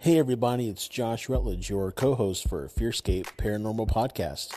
Hey everybody, it's Josh Rutledge, your co-host for Fearscape Paranormal Podcast.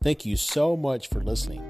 Thank you so much for listening.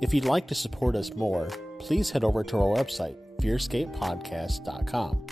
If you'd like to support us more, please head over to our website, fearscapepodcast.com.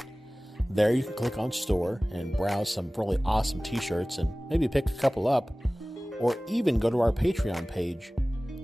There you can click on store and browse some really awesome t-shirts and maybe pick a couple up, or even go to our Patreon page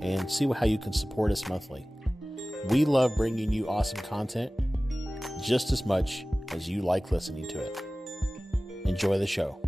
and see how you can support us monthly. We love bringing you awesome content just as much as you like listening to it. Enjoy the show.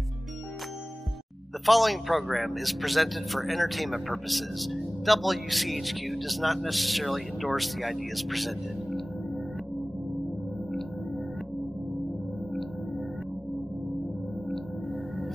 The following program is presented for entertainment purposes. WCHQ does not necessarily endorse the ideas presented.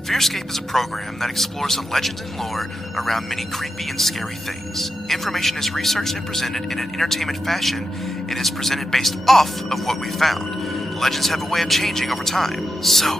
Fearscape is a program that explores the legends and lore around many creepy and scary things. Information is researched and presented in an entertainment fashion and is presented based off of what we found. Legends have a way of changing over time, so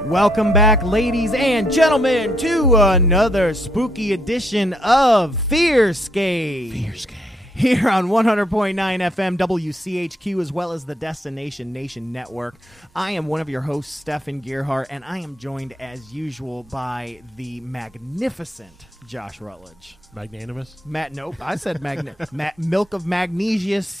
Welcome back, ladies and gentlemen, to another spooky edition of Fearscape. Fearscape. Here on 100.9 FM WCHQ, as well as the Destination Nation Network. I am one of your hosts, Stefan Gearhart, and I am joined, as usual, by the magnificent Josh Rutledge. Magnanimous? Matt, nope, I said magna- Matt, milk of magnesius.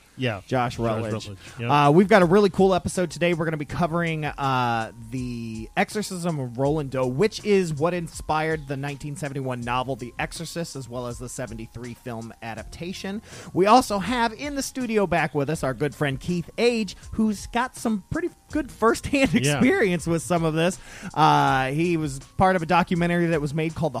Yeah. Josh Rutledge. Rutledge, yep. Uh, we've got a really cool episode today. We're going to be covering uh, the Exorcism of Roland Doe, which is what inspired the 1971 novel The Exorcist, as well as the 73 film adaptation. We also have in the studio back with us our good friend Keith Age, who's got some pretty good firsthand Yeah. experience with some of this. Uh, he was part of a documentary that was made called The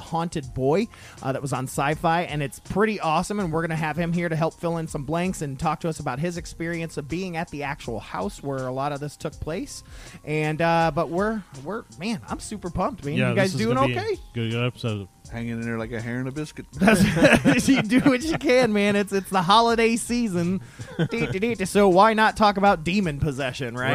Haunted Boy uh, that was on sci fi, and it's pretty awesome. And we're going to have him here to help fill in some blanks and talk to us about his experience of being at the actual house where a lot of this took place. And, uh, but we're, we're, man, I'm super pumped, man. yeah, you guys doing gonna be a okay? Good, good episode. hanging in there like a hair in a biscuit. You do what you can, man. It's it's the holiday season, so why not talk about demon possession, right?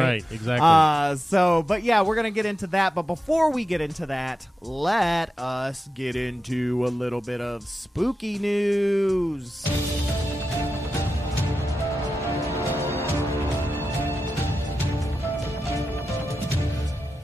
Right, exactly. Uh, so, but yeah, we're gonna get into that. But before we get into that, let us get into a little bit of spooky news.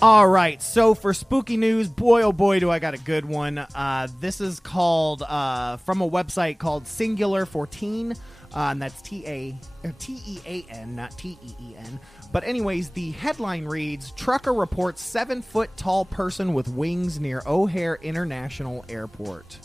All right, so for spooky news, boy oh boy, do I got a good one. Uh, this is called uh, from a website called Singular Fortean, uh, and that's T A T E A N, not T E E N. But anyways, the headline reads: Trucker reports seven foot tall person with wings near O'Hare International Airport.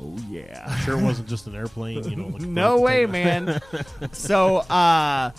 Oh yeah. Sure, it wasn't just an airplane. You know, like no way, man. so, uh,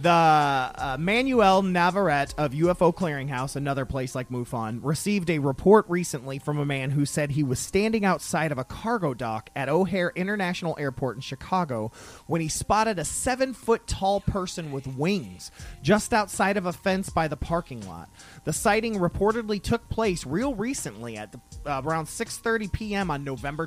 the uh, Manuel Navarrete of UFO Clearinghouse, another place like MUFON, received a report recently from a man who said he was standing outside of a cargo dock at O'Hare International Airport in Chicago when he spotted a seven foot tall person with wings just outside of a fence by the parking lot. The sighting reportedly took place real recently at the, uh, around 6:30 p.m. on November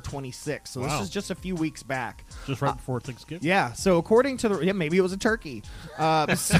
26th. So Wow. this is just a few weeks back. just right before Thanksgiving. Yeah. So according to the yeah, maybe it was a turkey. Uh, so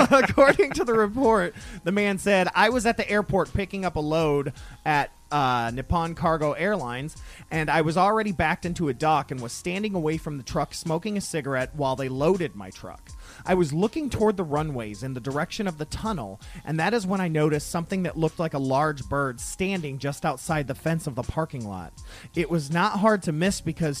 according to the report, the man said, "I was at the airport picking up a load at." Uh, Nippon Cargo Airlines, and I was already backed into a dock and was standing away from the truck smoking a cigarette while they loaded my truck. I was looking toward the runways in the direction of the tunnel, and that is when I noticed something that looked like a large bird standing just outside the fence of the parking lot. It was not hard to miss because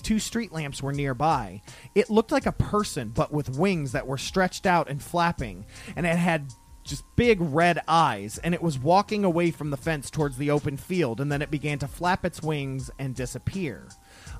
two street lamps were nearby. It looked like a person, but with wings that were stretched out and flapping, and it had just big red eyes, and it was walking away from the fence towards the open field, and then it began to flap its wings and disappear.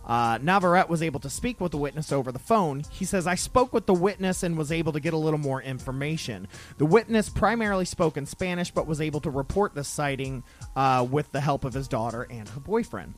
Uh, Navarrete was able to speak with the witness over the phone. He says, I spoke with the witness and was able to get a little more information. The witness primarily spoke in Spanish, but was able to report the sighting uh, with the help of his daughter and her boyfriend.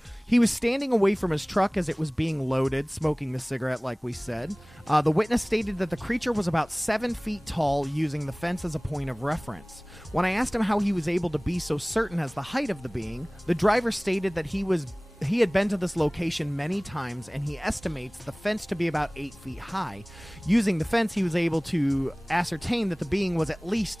He was standing away from his truck as it was being loaded, smoking the cigarette, like we said. Uh, the witness stated that the creature was about seven feet tall, using the fence as a point of reference. When I asked him how he was able to be so certain as the height of the being, the driver stated that he was he had been to this location many times and he estimates the fence to be about eight feet high. Using the fence, he was able to ascertain that the being was at least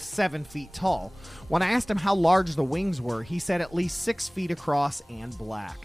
seven feet tall. When I asked him how large the wings were, he said at least six feet across and black.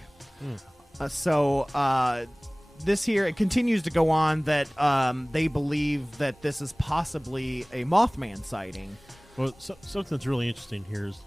Uh, so uh, this here it continues to go on that um, they believe that this is possibly a Mothman sighting. Well, so, something that's really interesting here is,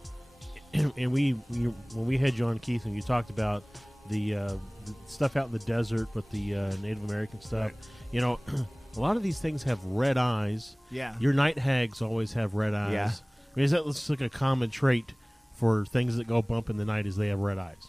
and we, we when we had you on Keith and you talked about the, uh, the stuff out in the desert with the uh, Native American stuff. Right. You know, a lot of these things have red eyes. Yeah. Your night hags always have red eyes. Yeah. I mean, is that looks like a common trait for things that go bump in the night? Is they have red eyes?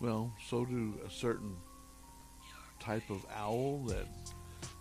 Well, so do a certain type of owl that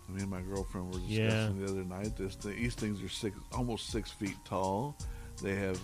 me and my girlfriend were discussing Yeah. the other night. This these things are six, almost six feet tall. They have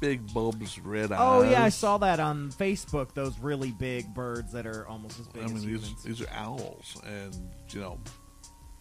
big bulbous red eyes. Oh yeah, I saw that on Facebook. Those really big birds that are almost as big I as mean, these humans. these are owls, and you know,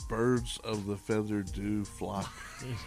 birds of the feather do flock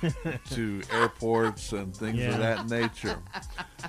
to airports and things Yeah. of that nature.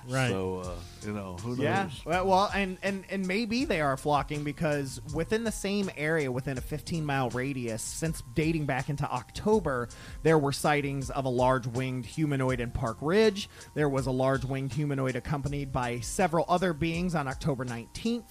Right. So uh, you know, who knows? Yeah, well, well, and, and and maybe they are flocking because within the same area, within a 15 mile radius, since dating back into October, there were sightings of a large winged humanoid in Park Ridge. There was a large winged humanoid accompanied by several other beings on October 19th.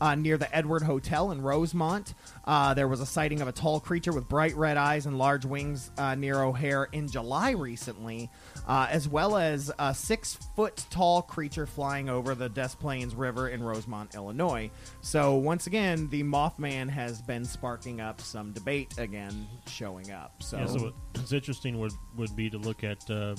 Uh, near the Edward Hotel in Rosemont, uh, there was a sighting of a tall creature with bright red eyes and large wings uh, near O'Hare in July recently, uh, as well as a six foot tall creature flying over the Des Plaines River in Rosemont, Illinois. So, once again, the Mothman has been sparking up some debate again, showing up. So, Yeah, so what's interesting would would be to look at uh,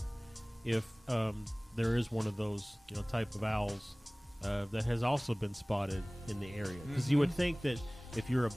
if um, there is one of those you know type of owls uh, that has also been spotted in the area. Because you would think that if you're a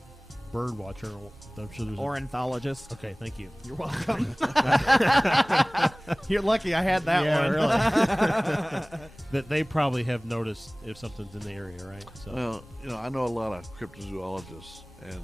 bird watcher, I'm sure there's a- ornithologist. okay, thank you. You're welcome. You're lucky I had that yeah, one. really. that they probably have noticed if something's in the area, right? So Well, you know, I know a lot of cryptozoologists, and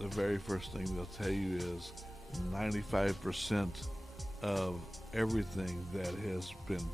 the very first thing they'll tell you is 95% of everything that has been,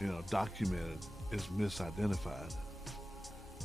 you know, documented is misidentified.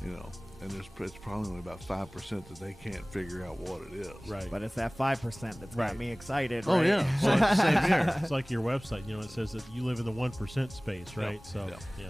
You know, and there's it's probably only about 5% that they can't figure out what it is. right. But it's that 5% that's got Right. me excited. Oh, right? yeah. It's like, same here. It's like your website. You know, it says that you live in the one percent space, right? So Yeah.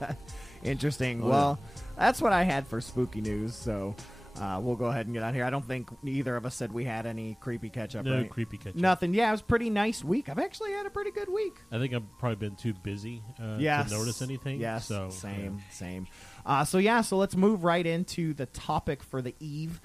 yeah. Interesting. Oh, well, that's what I had for spooky news. So uh, we'll go ahead and get out here. I don't think either of us said we had any creepy catch up. no right? creepy catch. Nothing. Yeah, it was a pretty nice week. I've actually had a pretty good week. I think I've probably been too busy uh, yes. to notice anything. Yes. So same. Same. Uh, so yeah. So let's move right into the topic for the eve.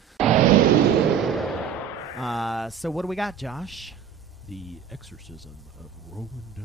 Uh, so what do we got, Josh? The exorcism of Roland Doe.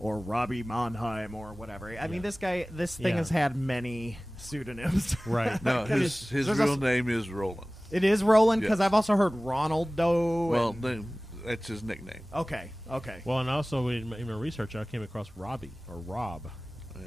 Or Robbie Mannheim, or whatever. I mean, this guy, this thing Yeah. has had many pseudonyms. Right. No, his, his real a- name is Roland. It is Roland because Yes. I've also heard Ronald Doe. Well, and- they, that's his nickname. okay, okay. Well, and also in my, in my research, I came across Robbie or Rob. Yeah,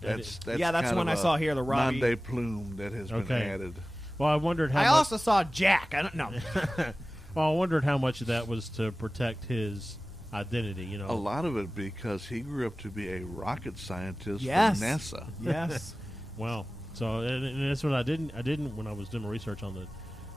that's, it- that's Yeah, that's kind when of I a saw here the Robbie- Nom plume that has been added. Well, I wondered how. I much, also saw Jack. I don't know. well, I wondered how much of that was to protect his identity. You know. A lot of it because he grew up to be a rocket scientist Yes. for NASA. yes. Well, so and, and that's what I didn't. I didn't when I was doing my research on the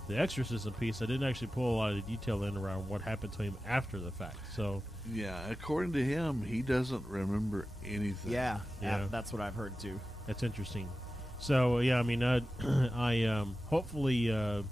the exorcism piece. I didn't actually pull a lot of detail in around what happened to him after the fact. So Yeah, according to him, he doesn't remember anything. Yeah, yeah, Yeah. that's what I've heard too. that's interesting. So yeah, I mean, uh, I um, hopefully. Uh,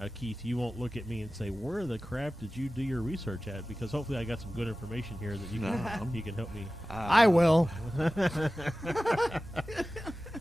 uh, Keith, you won't look at me and say, "Where the crap did you do your research at?" Because hopefully, I got some good information here that you can you can help me. I will.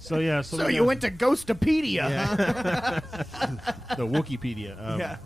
So yeah, so, So we you got- went to Ghostopedia, huh? the Wikipedia. Um, Yeah.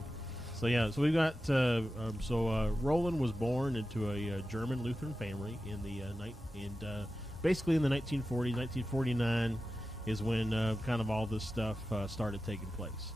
So yeah, so we've got uh, um, so uh, Roland was born into a uh, German Lutheran family in the uh, night and uh, basically in the 1940s, 1949 is when uh, kind of all this stuff uh, started taking place.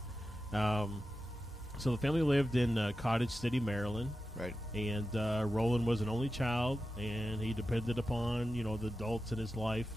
Um, so the family lived in uh, Cottage City, Maryland, Right. and uh, Roland was an only child, and he depended upon you know the adults in his life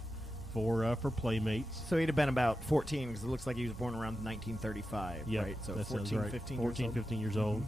for uh, for playmates. So he'd have been about 14 because it looks like he was born around 1935, Yeah, right? So that 14, right. 15 14, years old. 15 years old.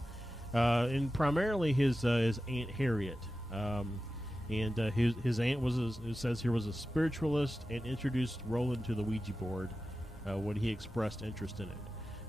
Uh, and primarily his uh, his aunt Harriet. Um, and uh, his his aunt was a, it says here was a spiritualist and introduced Roland to the Ouija board uh, when he expressed interest in it.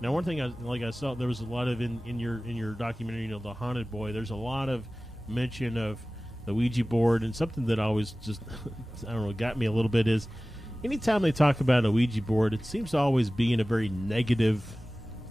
Now, one thing I like I saw there was a lot of in, in your in your documentary, you know, the haunted boy. There's a lot of mention of the Ouija board, and something that always just I don't know got me a little bit is anytime they talk about a Ouija board, it seems to always be in a very negative,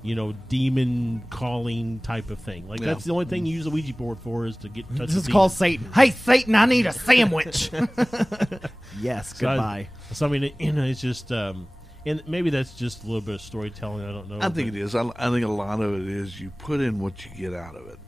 you know, demon calling type of thing. Like that's the only thing you use a Ouija board for is to get in touch This with is called. Satan. Hey, Satan, I need a sandwich. yes, So I- goodbye. So I mean, it, you know, it's just, um, and maybe that's just a little bit of storytelling. I don't know. I think it is. I, I think a lot of it is you put in what you get out of it,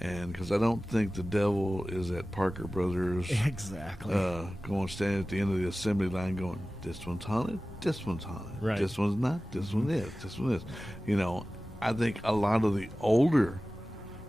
and because I don't think the devil is at Parker Brothers. exactly. Uh, going standing at the end of the assembly line, going, "This one's haunted. This one's haunted. Right. This one's not. This one is. This one is." You know, I think a lot of the older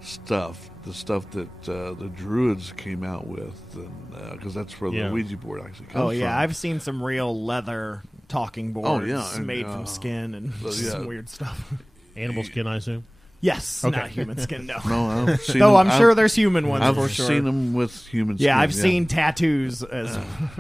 stuff, the stuff that uh, the Druids came out with, and because that's where Yeah. the Ouija board actually comes oh yeah, from. I've seen some real leather talking boards Oh, yeah, and, made uh, from skin and uh, some yeah. weird stuff. animal skin, I assume. yes, Okay. not human skin. No, no, I've seen though them- I'm sure there's human ones I've for sure. seen them with human. yeah, skin, I've seen tattoos as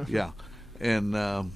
yeah, and um,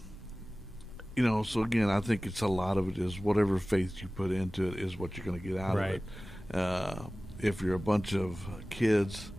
you know, so again, I think it's a lot of it is whatever faith you put into it is what you're going to get out Right. of it. Uh, if you're a bunch of kids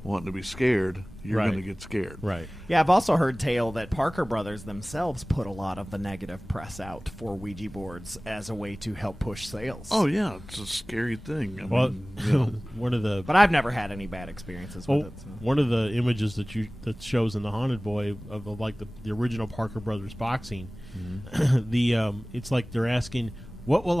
wanting to be scared, you're Right. going to get scared. Right. Yeah, I've also heard tale that Parker Brothers themselves put a lot of the negative press out for Ouija boards as a way to help push sales. Oh yeah, it's a scary thing. I Well, mean, you know, one of the but I've never had any bad experiences with well, it. so. one of the images that you that shows in the haunted boy of, of like the, the original Parker Brothers boxing, Mm-hmm. the um, it's like they're asking, "What will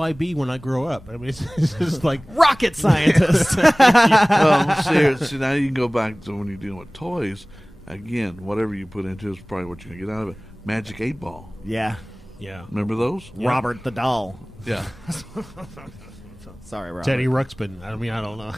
I be when I grow up?" I mean, it's, it's just like Rocket scientist. well, see, see, now you can go back to when you're dealing with toys. Again, whatever you put into it is probably what you're going to get out of it. Magic Eight Ball. yeah, yeah, Remember those? Robert the doll. Yeah. Sorry, Robert. Teddy Ruxpin. I mean, I don't know.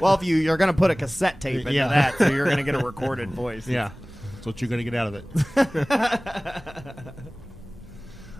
Well, if you you're gonna put a cassette tape into Yeah. that, so you're gonna get a recorded voice. yeah, that's what you're going to get out of it.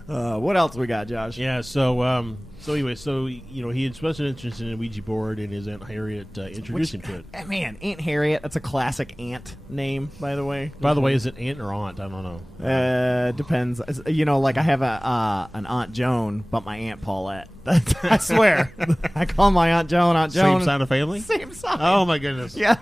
Uh, what else we got, Josh? Yeah. So, um, so anyway, so you know, he expressed an interest in a Ouija board, and his aunt Harriet uh, introduced him to it. Eh, Man, Aunt Harriet. That's a classic aunt name, by the way. By the way, is it aunt or aunt? I don't know. Uh, depends. You know, like I have a uh, an Aunt Joan, but my Aunt Paulette. That's, I swear, I call my Aunt Joan Aunt Joan. Same sign of family. Same sign. Oh my goodness. yeah.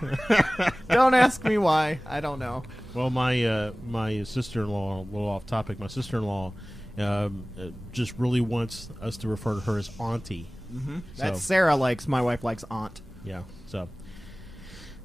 don't ask me why. I don't know. Well, my uh, my sister-in-law, a little off topic. My sister-in-law um, uh, just really wants us to refer to her as auntie. Mm-hmm. That Sarah likes. My wife likes Aunt. Yeah. So,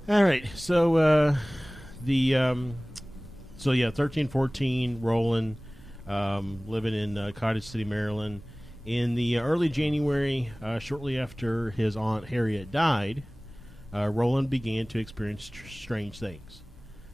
all right. So uh, the um, so yeah, thirteen, fourteen, Roland, um, living in uh, Cottage City, Maryland. In the early January, uh, shortly after his aunt Harriet died, uh, Roland began to experience str- strange things.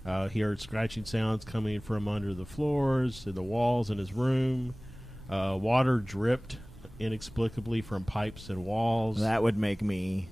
Uh, he heard scratching sounds coming from under the floors and the walls in his room. Uh, water dripped inexplicably from pipes and walls. That would make me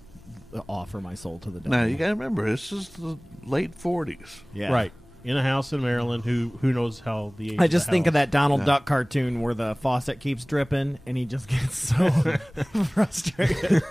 offer my soul to the devil. Now you got to remember, this is the late '40s. yeah. Right. In a house in Maryland, who who knows how the age I just the think of that Donald Yeah. Duck cartoon where the faucet keeps dripping and he just gets so frustrated.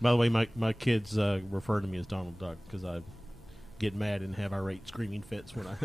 By the way, my my kids uh, refer to me as Donald Duck because I get mad and have irate screaming fits when I.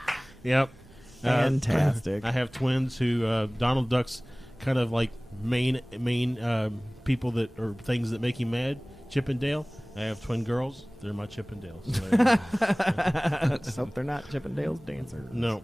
yep. Uh, Fantastic. I have twins who uh, Donald Duck's kind of like main main um, people that or things that make him mad. Chip and Dale. I have twin girls. They're my Chip and Dales. So there you. Just hope they're not Chippendales dancers. No.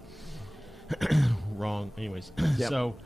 Wrong. Anyways, Yep. so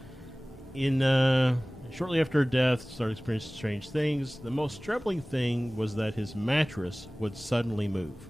in uh, shortly after her death, started experiencing strange things. The most troubling thing was that his mattress would suddenly move.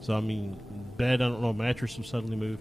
So I mean, bed. I don't know. Mattress would suddenly move.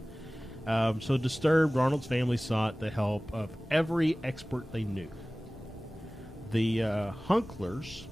Um, so disturbed, Arnold's family sought the help of every expert they knew. The uh, Hunkelers,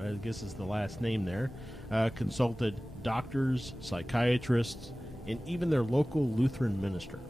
I guess is the last name there, uh, consulted doctors, psychiatrists, and even their local Lutheran minister.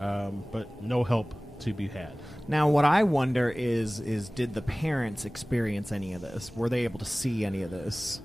Um, but no help to be had. Now, what I wonder is, is did the parents experience any of this? Were they able to see any of this?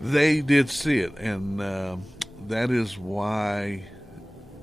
They did see it, and um that is why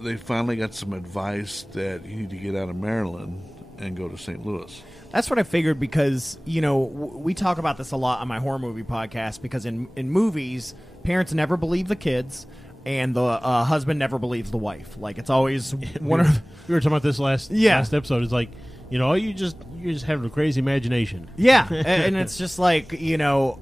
they finally got some advice that you need to get out of Maryland and go to St. Louis. That's what I figured because you know w- we talk about this a lot on my horror movie podcast because in in movies parents never believe the kids and the uh, husband never believes the wife. Like it's always one of We were talking about this last Yeah. last episode. It's like you know, you just you just have a crazy imagination. yeah, and it's just like you know,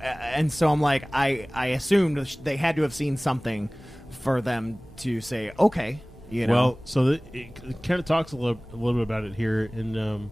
and so I'm like I I assumed they had to have seen something for them to say okay, you know. Well, so the, it, it kind of talks a little, a little bit about it here, and um,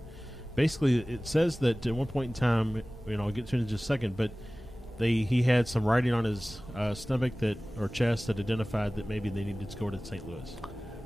basically it says that at one point in time, you know, I'll get to it in just a second, but they he had some writing on his uh, stomach that or chest that identified that maybe they needed to go to St. Louis.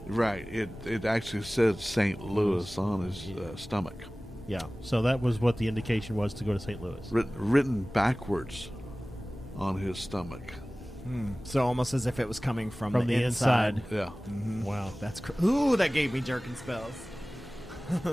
Right. It it actually said St. Louis on his uh, stomach, Yeah, so that was what the indication was to go to St. Louis. written, written backwards on his stomach. so almost as if it was coming from, From the inside. Yeah. Wow. That's cr- ooh, that gave me jerking spells.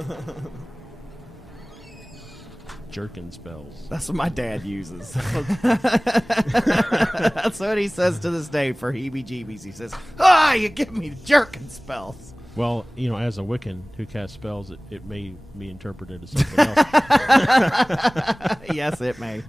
Jerkin spells. That's what my dad uses. That's what he says to this day for heebie-jeebies. He says, "Ah, you give me jerking spells." Well, you know, as a Wiccan who casts spells, it, it may be interpreted as something else. yes, it may.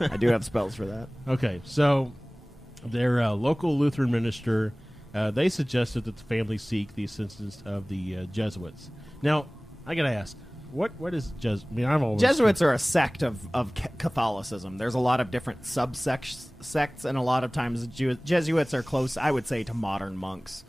I do have spells for that. Okay, so their uh, local Lutheran minister, uh, they suggested that the family seek the assistance of the uh, Jesuits. Now, I gotta ask, what what is Jes? I mean, I'm always Jesuits are a sect of, of Catholicism. There's a lot of different subsects, sects, and a lot of times Jew- Jesuits are close, I would say, to modern monks.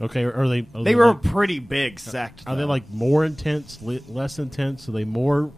okay. Are they? Are They were a pretty big sect. are they like more intense, li- less intense? Are they more,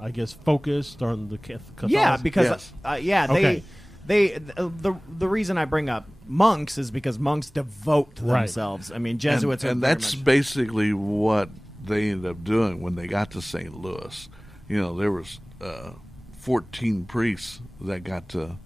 I guess, focused on the Cath- Catholic? Yeah, because Yes. uh, yeah, they Okay. they the, the the reason I bring up monks is because monks devote Right. themselves. I mean, Jesuits and, are and that's much- basically what they ended up doing when they got to St. Louis. You know, there was uh, 14 priests that got to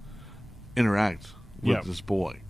interact with Yeah. this boy,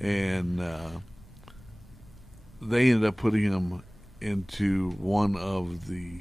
and uh, they ended up putting him into one of the.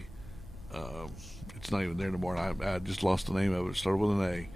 Uh, it's not even there anymore. I, I just lost the name of it. It started with an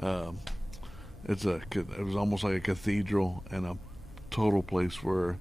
A. Um, it's a. It was almost like a cathedral and a total place where,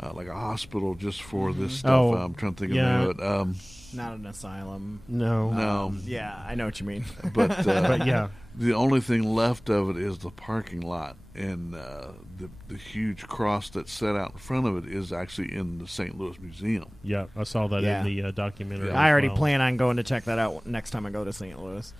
uh, like a hospital just for this stuff. Oh, I'm trying to think yeah. of the name of it. Um, not an asylum. no, no, Yeah, I know what you mean. but uh, but yeah, the only thing left of it is the parking lot, and uh, the the huge cross that's set out in front of it is actually in the St. Louis Museum. yeah. I saw that Yeah. in the uh, documentary. Yeah. I already well. plan on going to check that out next time I go to St. Louis.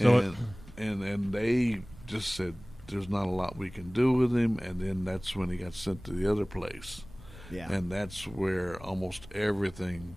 So it- and, and and they just said there's not a lot we can do with him, and then that's when he got sent to the other place, Yeah. and that's where almost everything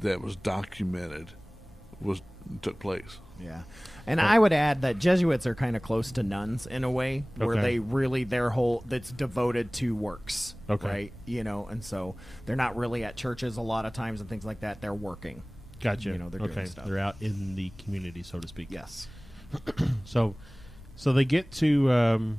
that was documented was took place. Yeah. And I would add that Jesuits are kind of close to nuns in a way where Okay. they really their whole that's devoted to works. Okay. Right? You know, and so they're not really at churches a lot of times and things like that. They're working. Gotcha. you know, they're doing okay, stuff. they're out in the community, so to speak. Yes. So, so they get to um,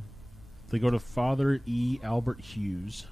they go to Father E. Albert Hughes,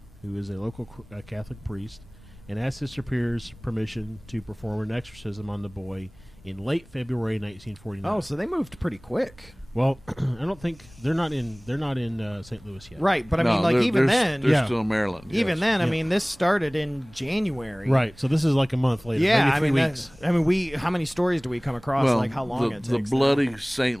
who is a local uh, Catholic priest, and asked his superior's permission to perform an exorcism on the boy in late February 1949. Oh, so they moved pretty quick. well, I don't think they're not in they're not in uh, St. Louis yet. Right, but I No, mean like they're- even they're, then they're Yeah. still in Maryland. even yes. then, I Yeah. mean this started in January. Right. So this is like a month later. Yeah, maybe I three mean, weeks. that- I mean, we. How many stories do we come across? well, like how long the, it the takes? bloody St.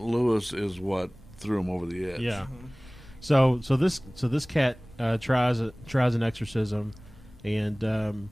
Louis is what threw him over the edge. Yeah. So so this so this cat uh, tries a, tries an exorcism, and um,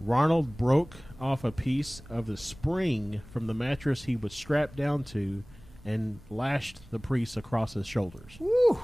Ronald broke off a piece of the spring from the mattress he was strapped down to, and lashed the priest across his shoulders. Woo.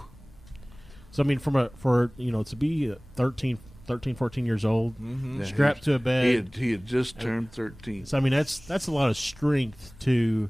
So I mean, from a for you know to be 13, 13 14 years old, Yeah, strapped to a bed. He had, he had just turned 13. so I mean, that's that's a lot of strength to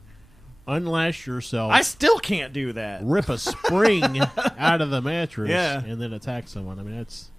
unlash yourself. I still can't do that. rip a spring out of the mattress Yeah. and then attack someone. I mean, that's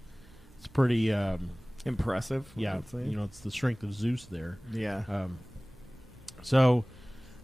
it's pretty. Um, Impressive. Yeah, would say. you know, it's the strength of Zeus there. Yeah. Um, so,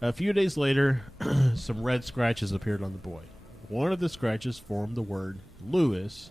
a few days later, some red scratches appeared on the boy. One of the scratches formed the word Lewis,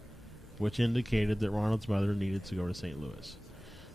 which indicated that Ronald's mother needed to go to St. Louis,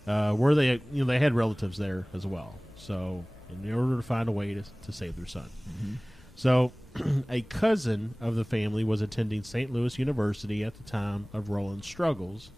uh, where they you know they had relatives there as well. So in order to find a way to, to save their son, so a cousin of the family was attending St. Louis University at the time of Roland's struggles.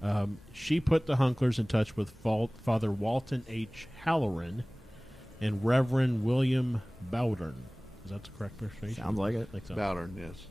Um, she put the Hunkelers in touch with Fal- Father Walter H. Halloran and Reverend William Bowdern. Is that the correct pronunciation? Sounds like it. I think so. Bowdern, yes.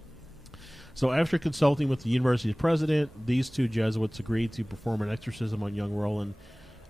So, after consulting with the university's president, these two Jesuits agreed to perform an exorcism on young Roland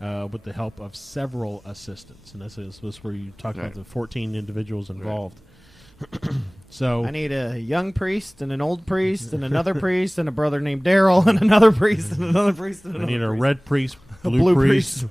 uh, with the help of several assistants. And this is, this is where you talk about the 14 individuals involved. so, I need a young priest and an old priest and another priest and a brother named Daryl and another priest and another priest and I another need a red priest, A blue, blue priest.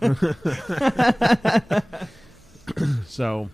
so,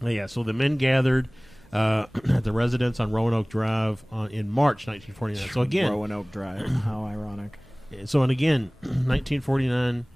yeah, so the men gathered uh, at the residence on Roanoke Drive on, in March 1949. So again, Roanoke Drive. How ironic. so and again, 1949.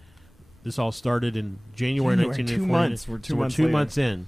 This all started in January, January, 1949. two months. We're two so months two later. months in.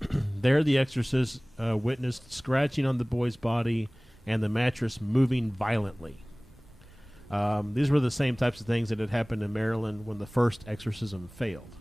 there, the exorcist uh, witnessed scratching on the boy's body and the mattress moving violently. Um, these were the same types of things that had happened in Maryland when the first exorcism failed.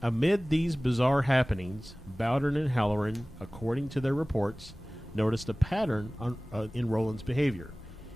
Amid these bizarre happenings, Bowdern and Halloran, according to their reports, noticed a pattern on, uh, in Roland's behavior.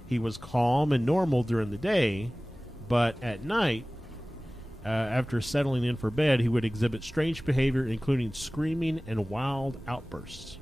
He was calm and normal during the day, but at night, uh, after settling in for bed, he would exhibit strange behavior, including screaming and wild outbursts.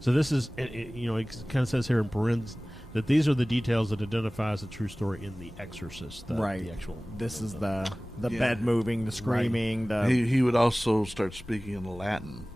So this is, it, it- you know, it kind of says here in parentheses that these are the details that identifies the true story in The Exorcist, the, right. the actual. This is the the Yeah. bed moving, the screaming, the he, he would also start speaking in Latin,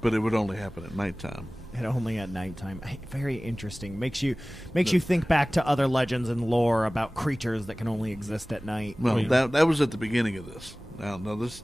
but it would only happen at nighttime. And only at nighttime. Very interesting. Makes you makes you think back to other legends and lore about creatures that can only exist at night. Well, Wait. that that was at the beginning of this. Now, now this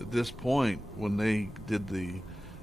at this point when they did the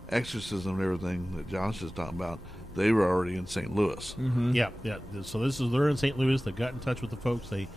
exorcism and everything that Josh is talking about, they were already in St. Louis. Mm-hmm. Yeah, yeah. So this is they're in St. Louis. They got in touch with the folks. They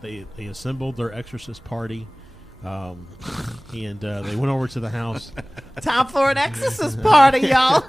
they they assembled their exorcist party, um, and uh, they went over to the house Time for an exorcist party, y'all.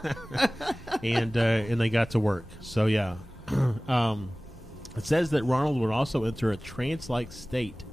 and uh, and they got to work. So yeah, um, it says that Ronald would also enter a trance-like state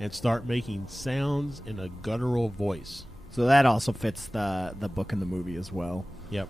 and start making sounds in a guttural voice. so that also fits the the book and the movie as well. Yep.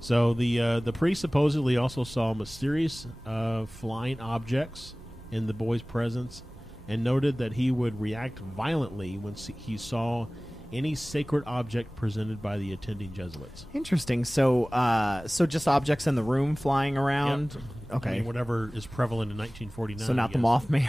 So the uh, the priest supposedly also saw mysterious uh, flying objects in the boy's presence, and noted that he would react violently when he saw any sacred object presented by the attending Jesuits. Interesting. So uh so just objects in the room flying around. I Okay. mean, whatever is prevalent in 1949. so not the. Mothman.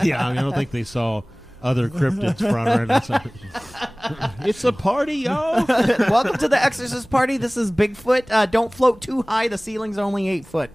yeah, I, mean, I don't think they saw other cryptids flying around. it's a party, yo! Welcome to the exorcist party. This is Bigfoot. Uh, don't float too high. The ceiling's only eight foot.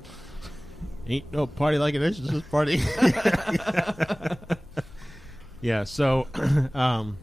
Ain't no party like an exorcist party. yeah. So, um,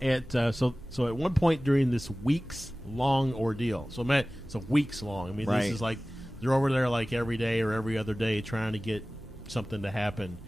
at uh, so so at one point during this weeks long ordeal, so Matt, it's a weeks long. I mean, Right. this is like they're over there like every day or every other day trying to get something to happen.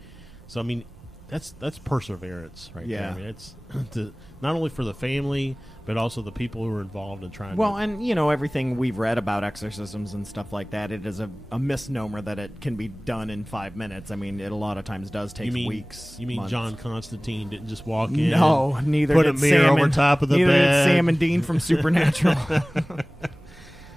So I mean, that's that's perseverance, right there. Yeah. I mean, it's to, not only for the family but also the people who are involved in trying. To Well, to, and you know everything we've read about exorcisms and stuff like that. It is a, a misnomer that it can be done in five minutes. I mean, it a lot of times does take you mean weeks. You mean months. John Constantine didn't just walk in? No, neither put a did mirror Sam over and, top of the neither bed. did Sam and Dean from Supernatural.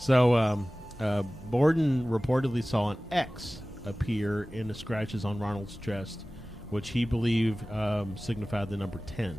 So, um, uh, Borden reportedly saw an X appear in the scratches on Ronald's chest, which he believed um, signified the number 10.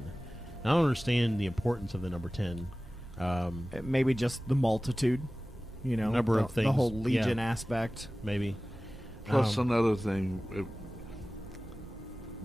I don't understand the importance of the number 10. Um, Maybe just the multitude. You know, Number the, of things, the whole yeah. legion aspect. maybe. Plus, Um, another thing, it,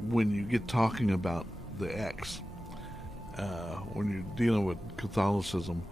when you get talking about the X, uh, when you're dealing with Catholicism,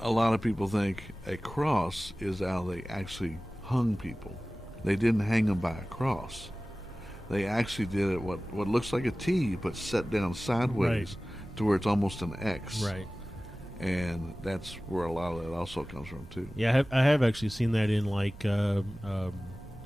a lot of people think a cross is how they actually hung people. They didn't hang them by a cross. They actually did it what what looks like a T, but set down sideways to where it's almost an X. Right. And that's where a lot of that also comes from too. Yeah, I have, I have actually seen that in like uh, um,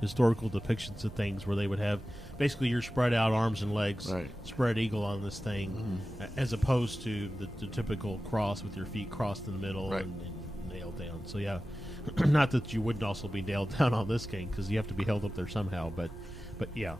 historical depictions of things where they would have basically your spread out arms and legs, Right. spread eagle on this thing, a- as opposed to the, the typical cross with your feet crossed in the middle Right. and, and nailed down. So yeah, not that you wouldn't also be nailed down on this game because you have to be held up there somehow. But, but yeah.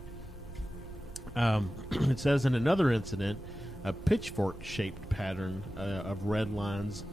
Um, it says in another incident, a pitchfork-shaped pattern uh, of red lines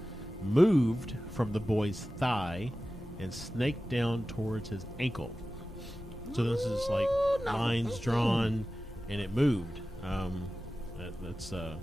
moved from the boy's thigh and snaked down towards his ankle. So this is like lines drawn, and it moved. Um, that, that's uh,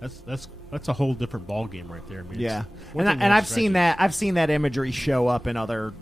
that's that's that's a whole different ball game right there. I mean, Yeah, and, I, and I've seen that. I've seen that imagery show up in other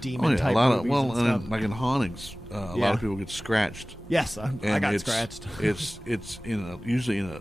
demon Oh, demon yeah, a type lot of well, and and stuff. like in hauntings, uh, a Yeah. lot of people get scratched. yes, I, I got it's, scratched. it's it's in a usually in a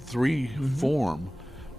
3 Mm-hmm. form,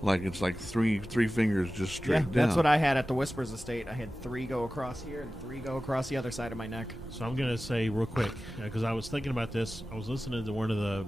like it's like three three fingers just straight Yeah, down. that's what I had at the Whispers Estate. I had three go across here and three go across the other side of my neck. So I'm gonna say real quick because I was thinking about this. I was listening to one of the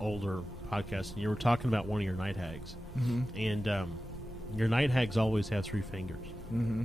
older podcasts, and you were talking about one of your night hags, mm-hmm. and um, your night hags always have three fingers. Mm-hmm.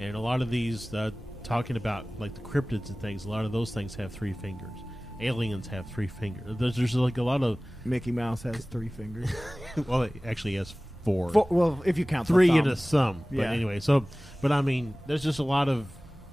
And a lot of these uh, talking about like the cryptids and things, a lot of those things have three fingers. Aliens have three fingers. There's, there's like a lot of Mickey Mouse has three fingers. well, it actually has four. Four, well, if you count the three and a sum. But Yeah. anyway, so but I mean, there's just a lot of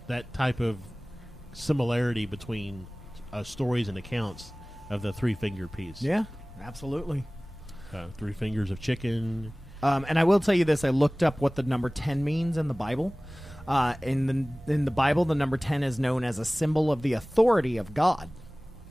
that type of similarity between uh, stories and accounts of the three finger piece. Yeah, absolutely. uh, three fingers of chicken. Um, and I will tell you this: I looked up what the number ten means in the Bible. Uh, in the in the Bible, the number ten is known as a symbol of the authority of God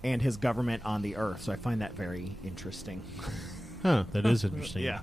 and His government on the earth. So I find that very interesting. Huh, that is interesting. Yeah.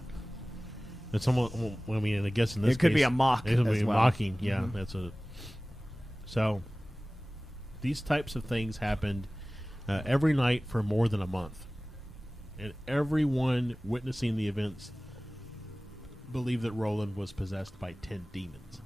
It's almost. well, I mean, I guess in this It could be a mock It could be well. mocking. Yeah, Mhm. that's a. So, these types of things happened uh, every night for more than a month, and everyone witnessing the events believed that Roland was possessed by ten demons.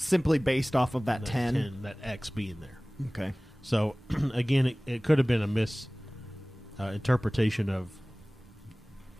Simply based off of that That ten. that X being there. Okay. So again, it, it could have been a mis uh, interpretation of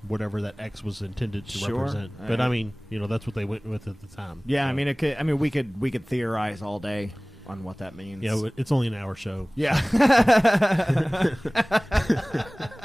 whatever that X was intended to Sure. represent. But I- I mean, you know, that's what they went with at the time. Yeah, I mean, it could. I mean, we could we could theorize all day on what that means. yeah, it's only an hour show. yeah.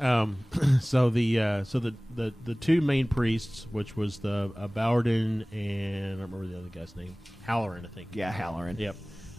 Um, so the uh, so the, the the two main priests, which was the uh, Bowden and I don't remember the other guy's name, Halloran, I think. yeah, Halloran. Yep.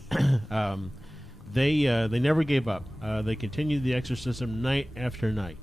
um, they uh, they never gave up. Uh, they continued the exorcism night after night.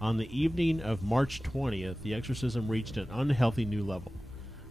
On the evening of March 20th, the exorcism reached an unhealthy new level.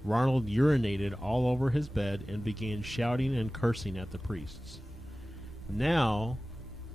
Ronald urinated all over his bed and began shouting and cursing at the priests. Now,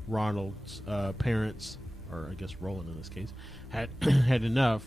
Ronald's uh, parents, or I guess Roland in this case, had had enough.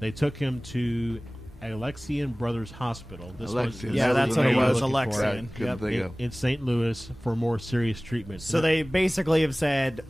They took him to Alexian Brothers Hospital. This Alexian. was Yeah, That that's what it I was. was looking for. Alexian. Yep. in, in St. Louis for more serious treatment. So they basically have said,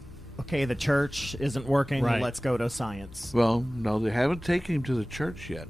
"Okay, the church isn't working. Right. Let's go to science." Well, no, they haven't taken him to the church yet.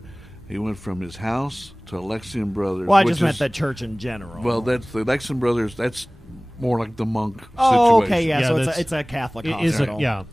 He went from his house to Alexian Brothers. Well, I which just meant the church in general. Well, that's the Alexian Brothers. That's more like the monk oh, situation. okay, yeah. Yeah, so it's a, it's a Catholic It is a, hospital. yeah, All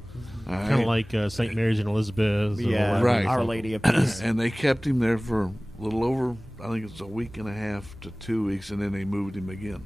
kind of like uh, St. Mary's and Elizabeth. yeah. whatever. Right. Our Lady of Peace. and they kept him there for a little over, I think it's a week and a half to two weeks, and then they moved him again.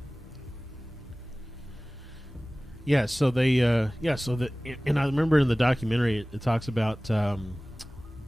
Yeah, so they, uh, yeah, so the, and I remember in the documentary it, it talks about um,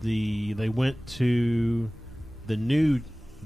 the they went to the new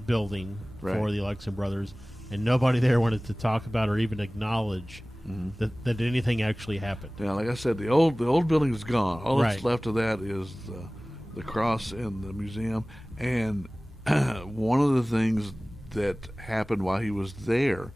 building for the Alexian Brothers, and nobody there wanted to talk about or even acknowledge Mm-hmm. that, that anything actually happened. Yeah, like I said, the old the old building is gone. All that's left of that is the, the cross and the museum. And one of the things that happened while he was there,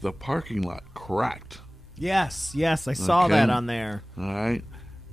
the parking lot cracked. yes, yes, I saw Okay. that on there. All right,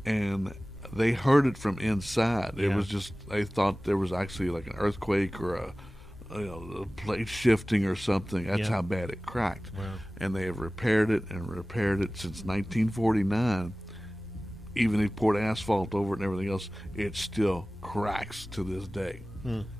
and they heard it from inside. It was just they thought there was actually like an earthquake or a, you know, a plate shifting or something. That's Yeah. how bad it cracked. Wow. And they have repaired it and repaired it since 1949. Even they poured asphalt over it and everything else, it still cracks to this day.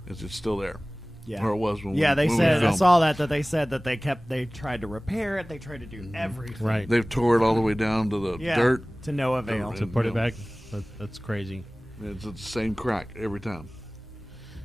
It's, it's still there. Yeah. Or it was when we, Yeah, they when we said I saw that that they said that they kept they tried to repair it. They tried to do everything. Right. They've tore it all the way down to the Yeah. dirt. to no avail. To to put it back, that, that's crazy. It's the same crack every time.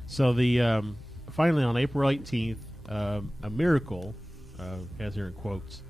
So the um, finally on April 18th, um, a miracle, uh, has here in quotes,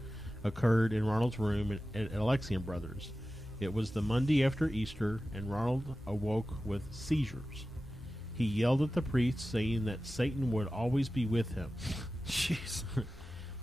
occurred in Ronald's room at, at Alexian Brothers. It was the Monday after Easter, and Ronald awoke with seizures. He yelled at the priest, saying that Satan would always be with him. Jeez.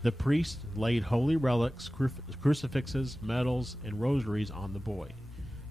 The priest laid holy relics, cru- crucifixes, medals, and rosaries on the boy.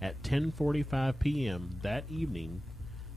At 10:45 p.m. that evening,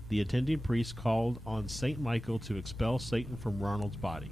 the attending priest called on Saint Michael to expel Satan from Ronald's body.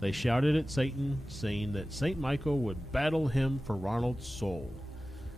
They shouted at Satan, saying that Saint Michael would battle him for Ronald's soul.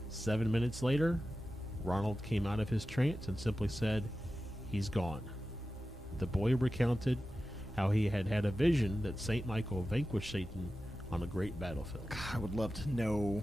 Seven minutes later, Ronald came out of his trance and simply said, "He's gone." The boy recounted how he had had a vision that Saint Michael vanquished Satan on a great battlefield. I would love to know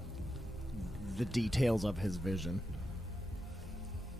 the details of his vision.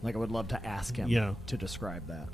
Like I would love to ask him Yeah. to describe that.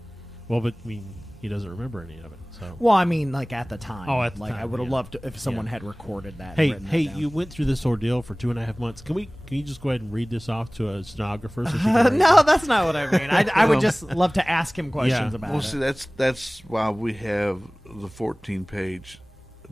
Well, but I mean, he doesn't remember any of it. So, Well, I mean, like at the time. Oh, at the like I would have yeah. loved to, if someone Yeah. had recorded that. and hey, written that hey, down. you went through this ordeal for two and a half months. Can we? Can you just go ahead and read this off to a stenographer? So she can write it? no, that's not what I mean. I, I would just love to ask him questions Yeah. about Well, it. see, that's that's why we have the 14 page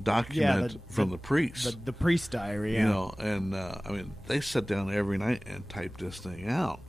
document the- from the- the, priest. the, the priest diary. You Yeah. know, and uh, I mean, they sat down every night and typed this thing out,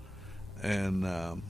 and um,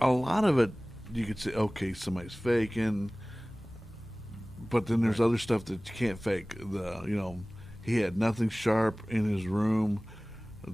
a lot of it you could say, okay, somebody's faking, but then there's other stuff that you can't fake. The you know, he had nothing sharp in his room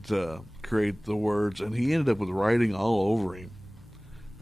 to create the words, and he ended up with writing all over him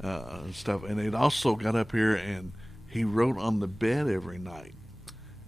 uh, and stuff. And it also got up here and he wrote on the bed every night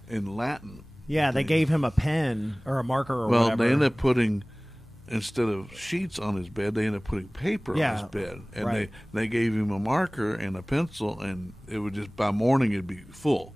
in Latin. yeah, they gave him a pen or a marker or Well, whatever. they ended up putting instead of sheets on his bed, they ended up putting paper Yeah, on his bed, and right. they they gave him a marker and a pencil, and it would just by morning it'd be full.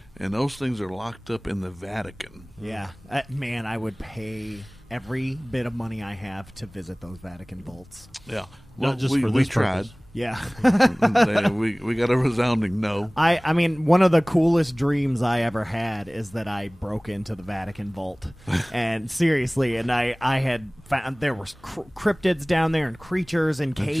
And those things are locked up in the Vatican. yeah, uh, man, I would pay every bit of money I have to visit those Vatican vaults. Yeah, Not just we, for we this tried. purpose. Yeah. We we got a resounding no. I, I mean, one of the coolest dreams I ever had is that I broke into the Vatican vault, and seriously, and I, I had found there were cr- cryptids down there and creatures and And cages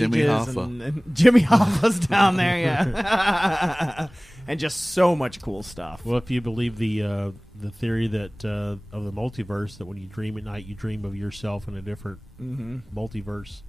Jimmy Hoffa. and, and Jimmy Hoffa's down there, yeah, and just so much cool stuff. Well, if you believe the uh, the theory that uh, of the multiverse, that when you dream at night, you dream of yourself in a different Mm-hmm. multiverse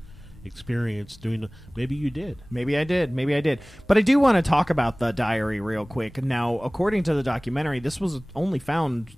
experience. Doing maybe you did. Maybe I did. Maybe I did. But I do want to talk about the diary real quick. Now, according to the documentary, this was only found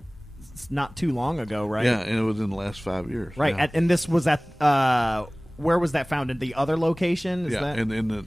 not too long ago, right? Yeah, and it was in the last five years. Right. Yeah, At, and this was at uh, where was that found? In the other location? Is yeah, that? and in the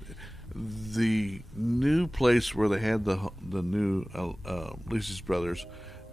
the new place where they had the the new uh, uh, Lisa's brothers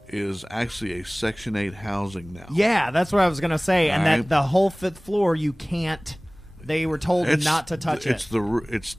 is actually a Section Eight housing now. yeah, that's what I was gonna say. And that the whole fifth floor, you can't. They were told not to touch it's it. the it's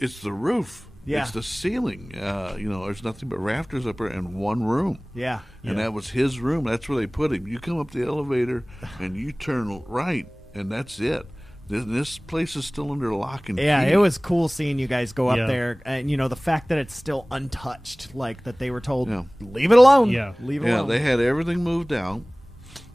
it's the roof. Yeah. It's the ceiling. Uh, you know, there's nothing but rafters up there and one room. yeah. And Yeah. that was his room. That's where they put him. You come up the elevator and you turn right, and that's it. This, this place is still under lock and Yeah, key. it was cool seeing you guys go up Yeah. there, and you know the fact that it's still untouched, like that they were told, Yeah. leave it alone. Yeah. leave it Yeah, alone. they had everything moved out,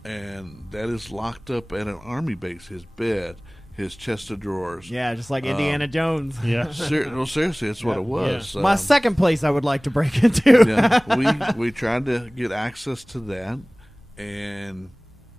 and that is locked up at an army base. His bed, his chest of drawers. yeah, just like Um, Indiana Jones. Yeah. Ser- well, seriously, that's what it was. My Um, second place I would like to break into. yeah, we we tried to get access to that, and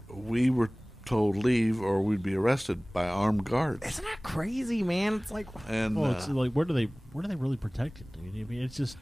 we were told leave or we'd be arrested by armed guards. Isn't that crazy, man? It's like And Well, uh, it's like where do they where do they really protect it? I mean, I mean, it's just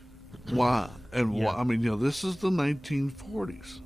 why? And Yeah. why? I mean, you know, this is the 1940s.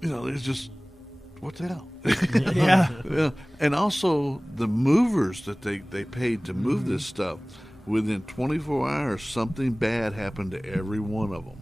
You know, there's just what the hell? yeah. yeah. And also the movers that they they paid to move Mm-hmm. this stuff. Within 24 hours, something bad happened to every one of them.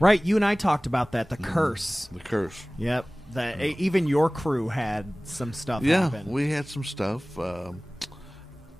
Right, you and I talked about that. The curse. The curse. Yep. That e- even your crew had some stuff Yeah, happen. we had some stuff, um,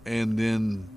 and then,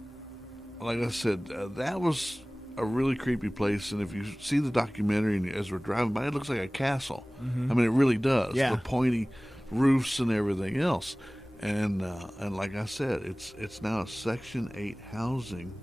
like I said, uh, that was a really creepy place. And if you see the documentary and as we're driving by, it looks like a castle. I mean, it really does. Mm-hmm. Yeah. the pointy roofs and everything else. And uh, and like I said, it's it's now a Section Eight housing,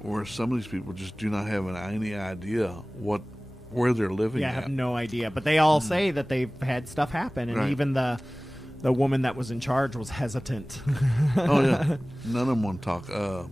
where some of these people just do not have an, any idea what where they're living. yeah, I at. have no idea. But they all say that they've had stuff happen, and Right. even the the woman that was in charge was hesitant. oh yeah, none of them want to talk. Uh,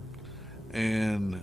and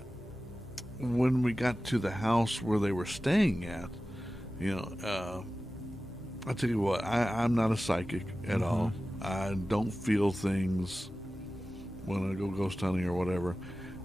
when we got to the house where they were staying at, you know, uh, I tell you what, I, I'm not a psychic at mm-hmm. all. I don't feel things when I go ghost hunting or whatever.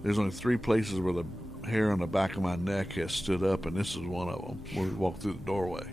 There's only three places where the hair on the back of my neck has stood up, and this is one of them. Where we walked through the doorway.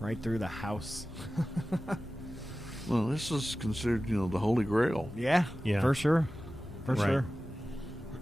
Right through the house. Well, this is considered, you know, the Holy Grail. Yeah. Yeah. For sure. For Right. sure.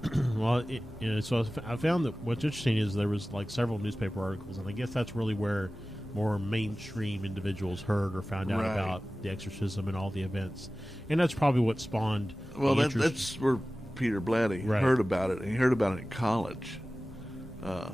well, it, you know, so I found that what's interesting is there was like several newspaper articles, and I guess that's really where more mainstream individuals heard or found out Right. about the exorcism and all the events, and that's probably what spawned. Well, the that, that's where Peter Blatty Right. heard about it, and he heard about it in college. Uh,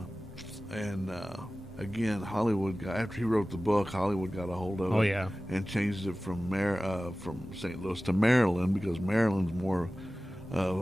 and uh, again, Hollywood got after he wrote the book, Hollywood got a hold of it. Oh, yeah. and changed it from Mar- uh, from St. Louis to Maryland because Maryland's more of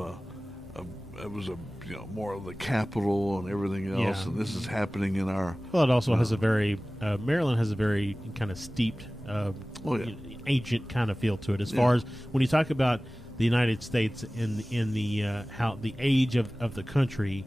a, a it was a you know more of the capital and everything else, Yeah. and this is happening in our Well, it also has a very uh, Maryland has a very kind of steeped, uh, Oh, yeah. ancient kind of feel to it. As Yeah. far as when you talk about the United States in in the uh, how the age of, of the country,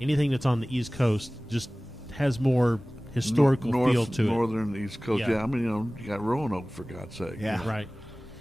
anything that's on the East Coast just has more historical north, feel to it. northern East Coast. Yeah. Yeah. I mean you know you got Roanoke for God's sake. Yeah. it, right?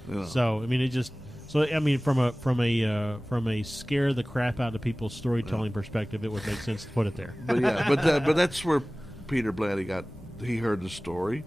You know. So I mean, it just so I mean from a from a uh, from a scare the crap out of people's storytelling perspective, it would make sense to put it there. but yeah, but that, but that's where Peter Blatty got. He heard the story,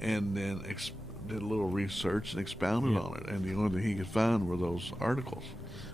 and then ex- did a little research and expounded Yeah. on it. And the only thing he could find were those articles.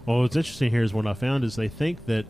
Well, what's interesting here is what I found is they think that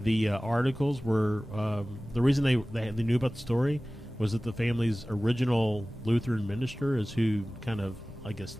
the uh, articles were um, the reason they, they they knew about the story was that the family's original Lutheran minister is who kind of I guess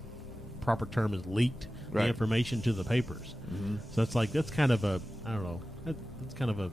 proper term is leaked Right. the information to the papers. Mm-hmm. So that's like that's kind of a I don't know that, that's kind of a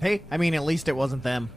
Hey, I mean, at least it wasn't them.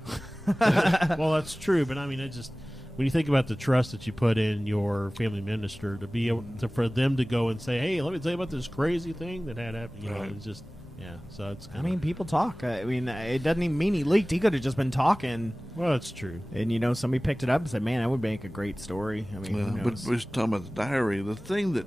well that's true, but I mean it just when you think about the trust that you put in your family minister to be able to for them to go and say hey let me tell you about this crazy thing that had happened you know it's just yeah so it's I mean, people talk. I mean, it doesn't even mean he leaked. He could have just been talking, well that's true and you know, somebody picked it up and said, "Man, that would make a great story." I mean, Yeah, who but knows? we was talking about the diary. The thing that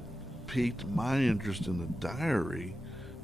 piqued my interest in the diary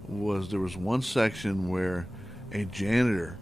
was there was one section where a janitor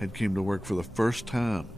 had came to work for the first time,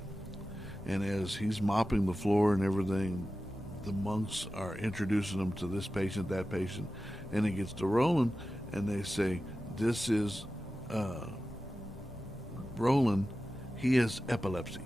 and as he's mopping the floor and everything, the monks are introducing him to this patient, that patient, and it gets to Roland, and they say, "This is uh, Roland. He has epilepsy.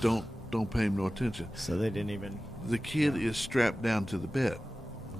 Don't don't pay him no attention." so they didn't even. the kid is strapped down to the bed,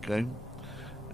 okay?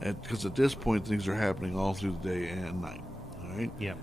Because at this point, things are happening all through the day and night, all right? yeah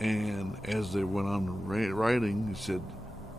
And as they went on writing, he said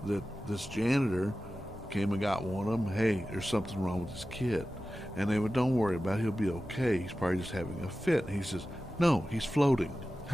that this janitor came and got one of them. Hey, there's something wrong with this kid. And they would, don't worry about it. He'll be okay. He's probably just having a fit. And he says, no, he's floating.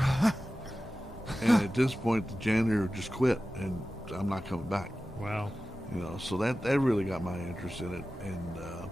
and at this point, the janitor just quit, and I'm not coming back wow you know so that that really got my interest in it and uh,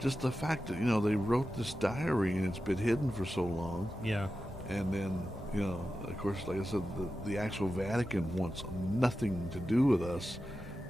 just the fact that you know they wrote this diary and it's been hidden for so long yeah and then you know of course like i said the, the actual vatican wants nothing to do with us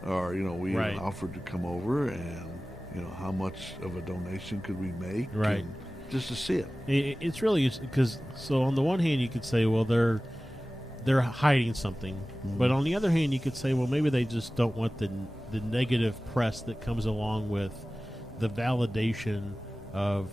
or you know we Right. offered to come over and you know how much of a donation could we make Right. and just to see it It, it's really because so on the one hand you could say well they're they're hiding something, Mm-hmm. but on the other hand you could say well maybe they just don't want the the negative press that comes along with the validation of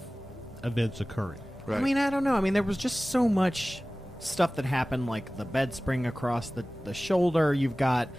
events occurring. right I mean, I don't know. I mean, there was just so much stuff that happened, like the bed spring across the, the shoulder. You've got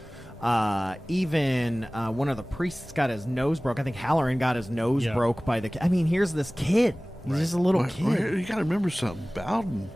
uh, even uh, one of the priests got his nose broke. I think Halloran got his nose Yeah. broke by the. ki- I mean, here's this kid. He's just a little Well, well, kid. you got to remember something. Bowdern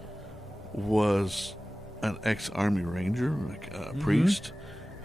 was an ex-army ranger, like a Mm-hmm. priest.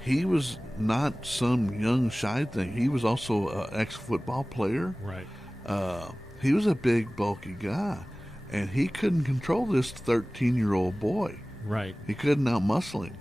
He was not some young shy thing. He was also an ex-football player. Right. Uh, he was a big, bulky guy, and he couldn't control this thirteen-year-old boy. Right. He couldn't outmuscle him.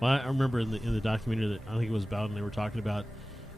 Well, I remember in the in the documentary that I think it was Bowdern they were talking about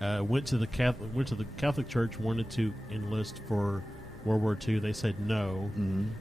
uh, went to the Catholic went to the Catholic Church wanted to enlist for World War II. They said no.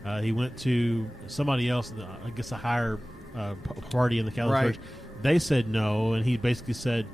Uh, he went to somebody else, I guess a higher uh, party in the Catholic Right. Church. They said no, and he basically said,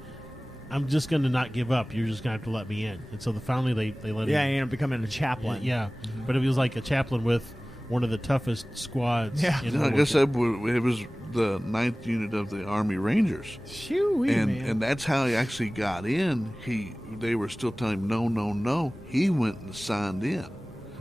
"I'm just going to not give up. You're just going to have to let me in." And so the finally they they let Yeah, him. he ended up becoming a chaplain. yeah. But it was like a chaplain with one of the toughest squads. Yeah. in Like I War said, it was the ninth unit of the Army Rangers. Shoo, and man. and that's how he actually got in. He they were still telling him no, no, no. He went and signed in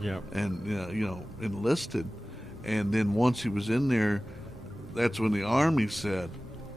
Yeah. and uh, you know enlisted, and then once he was in there, that's when the army said,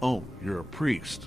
"Oh, you're a priest.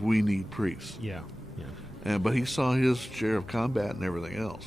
We need priests." Yeah. Yeah. And but he saw his share of combat and everything else.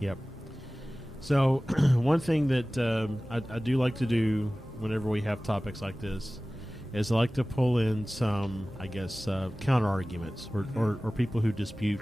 Yep. So, one thing that um, I, I do like to do whenever we have topics like this is I like to pull in some, I guess, uh, counter arguments or, or, or people who dispute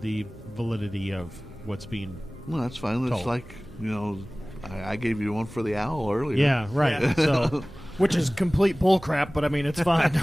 the validity of what's being. Well, that's fine. It's like you know, I, I gave you one for the owl earlier. Yeah, right. Yeah. So, Which is complete bullcrap, but I mean, it's fine.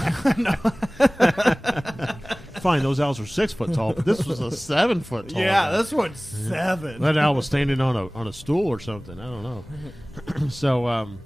fine, those owls are six foot tall, but this was a seven foot tall. yeah, guy. this one's seven. That owl was standing on a on a stool or something. I don't know. so um,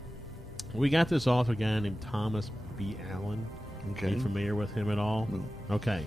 we got this author guy named Thomas B. Allen. Are Okay. you familiar with him at all? No. Okay.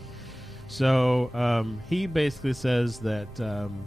So um, he basically says that um,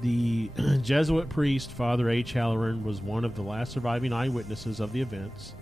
the Jesuit priest Father H. Halloran was one of the last surviving eyewitnesses of the events.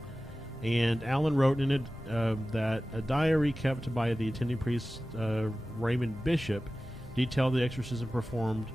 And Allen wrote in it uh, that a diary kept by the attending priest uh, Raymond Bishop detailed the exorcism performed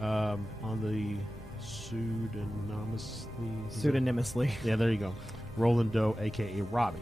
um, on the pseudonymously. Pseudonymously. Yeah, there you go. Roland Doe, aka Robbie.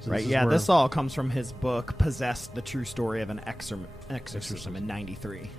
So Right, yeah, this all comes from his book, Possessed the True Story of an Exorcism Exorcism. in 93.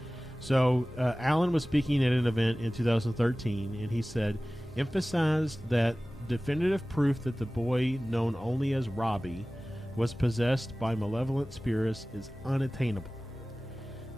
So uh, Allen was speaking at an event in 2013, and he said, emphasized that definitive proof that the boy known only as Robbie was possessed by malevolent spirits is unattainable.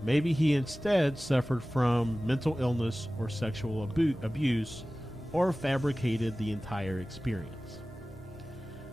Maybe he instead suffered from mental illness or sexual abu- abuse, or fabricated the entire experience.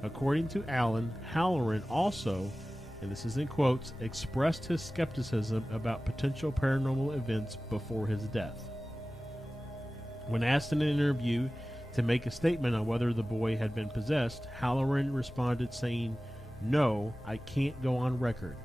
According to Allen, Halloran also, and this is in quotes, expressed his skepticism about potential paranormal events before his death. When asked in an interview to make a statement on whether the boy had been possessed, Halloran responded saying, No, I can't go on record.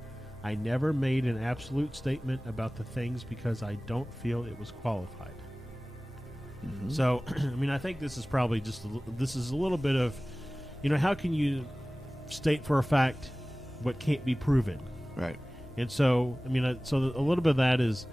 I never made an absolute statement about the things because I don't feel it was qualified. Mm-hmm. So, I mean, I think this is probably just a, this is a little bit of, you know, how can you state for a fact what can't be proven? Right. And so, I mean, uh, so a little bit of that is,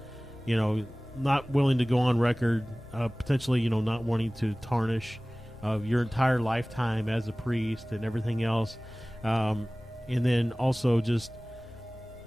you know, not willing to go on record, uh, potentially, you know, not wanting to tarnish uh, your entire lifetime as a priest and everything else. Um, and then also just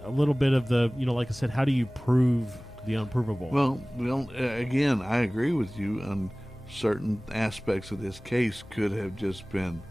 a little bit of the, you know, like I said, how do you prove the unprovable? Well, well, uh, again, I agree with you on certain aspects of this case. Could have just been,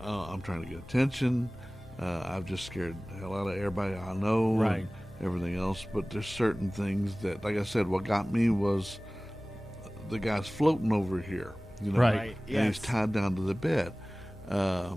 uh, I'm trying to get attention. Uh, I've just scared the hell out of everybody I know, and Right. Everything else, but there's certain things that, like I said, what got me was the guy's floating over here, you know, Right. Right, and he's tied down to the bed. Uh,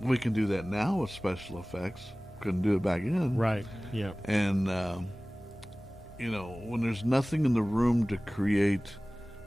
we can do that now with special effects. Couldn't do it back then, right. Yeah. and um, you know when there's nothing in the room to create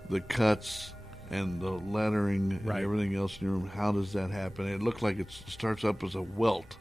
the cuts and the lettering Right. and everything else in your room how does that happen it looked like it starts up as a welt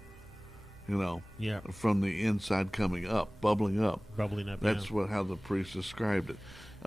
you know Yeah. from the inside coming up bubbling up Bubbling up. that's yeah. what how the priest described it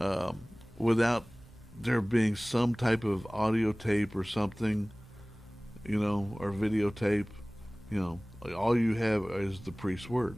um, without there being some type of audio tape or something you know or videotape you know all you have is the priest's word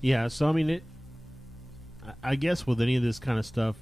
Yeah, so I mean, it. I guess with any of this kind of stuff,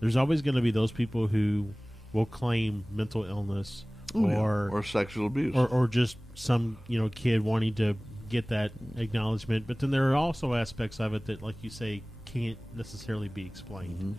there's always going to be those people who will claim mental illness Oh, yeah. or, or sexual abuse. or or just some you know kid wanting to get that acknowledgement. But then there are also aspects of it that, like you say, can't necessarily be explained. Mm-hmm.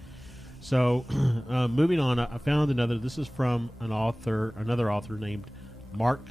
So, uh, moving on, I I found another. This is from an author, another author named Mark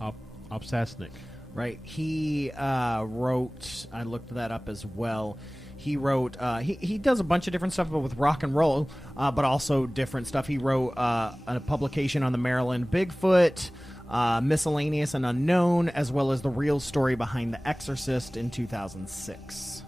Op- Opsasnik. Right. He uh, wrote. I looked that up as well. He wrote. Uh, he he does a bunch of different stuff, but with rock and roll, uh, but also different stuff. He wrote uh, a publication on the Maryland Bigfoot, uh, miscellaneous and unknown, as well as the real story behind The Exorcist in 2006.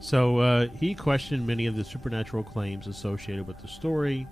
So uh, he questioned many of the supernatural claims associated with the story,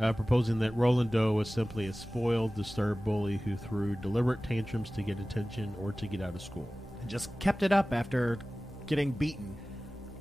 uh, proposing that Roland Doe was simply a spoiled, disturbed bully who threw deliberate tantrums to get attention or to get out of school. And just kept it up after getting beaten.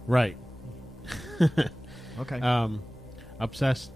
Right. Okay. Um, Obsess-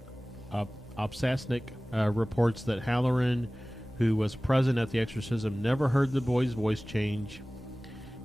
uh, Opsasnik uh, reports that Halloran, who was present at the exorcism, never heard the boy's voice change.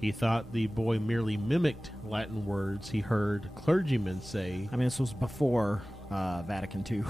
He thought the boy merely mimicked Latin words he heard clergymen say I mean, this was before uh, Vatican II.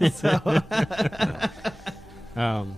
so, Um,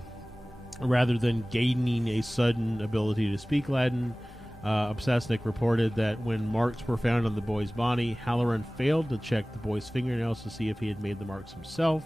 rather than gaining a sudden ability to speak Latin, uh, reported that when marks were found on the boy's body, Halloran failed to check the boy's fingernails to see if he had made the marks himself.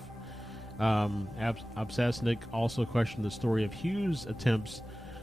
Um, also questioned the story of Hughes' attempts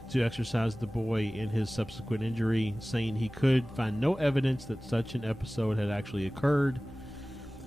to exorcise the boy in his subsequent injury, saying he could find no evidence that such an episode had actually occurred.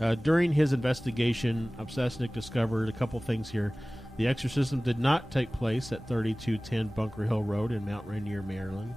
Uh, during his investigation, Opsasnik discovered a couple things here. The exorcism did not take place at 3210 Bunker Hill Road in Mount Rainier, Maryland.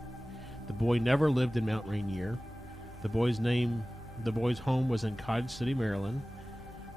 The boy never lived in Mount Rainier. The boy's name, the boy's home was in Cottage City, Maryland.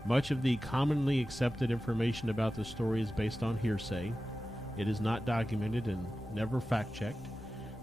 Much of the commonly accepted information about the story is based on hearsay. It is not documented and never fact checked.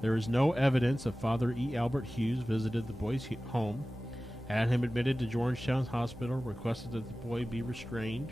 There is no evidence of Father E. Albert Hughes visited the boy's home, had him admitted to Georgetown Hospital, requested that the boy be restrained.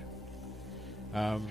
Um,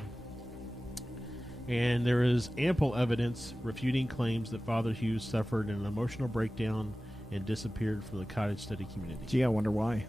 and there is ample evidence refuting claims that Father Hughes suffered an emotional breakdown and disappeared from the Cottage City community. Gee, I wonder why.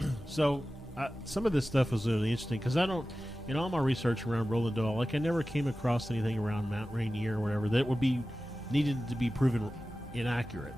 So, uh, some of this stuff was really interesting because I don't, in all my research around Roland Dahl, like I never came across anything around Mount Rainier or whatever that would be needed to be proven inaccurate.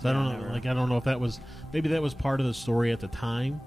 So I don't know, never. like I don't know if that was maybe that was part of the story at the time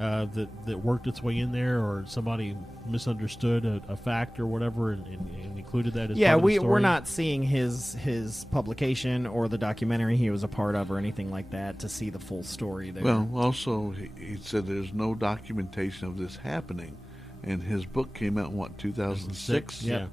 uh, that that worked its way in there, or somebody misunderstood a, a fact or whatever and, and, and included that as yeah, part of the we we're not seeing his his publication or the documentary he was a part of or anything like that to see the full story there. Well, also he, he said there's no documentation of this happening, and his book came out in what 2006. Yeah.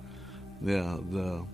Yeah, the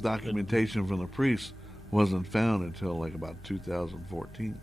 documentation from the priest wasn't found until like about 2014.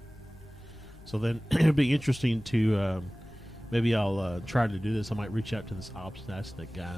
So then it'd be interesting to um, maybe I'll uh, try to do this. I might reach out to this obstinate guy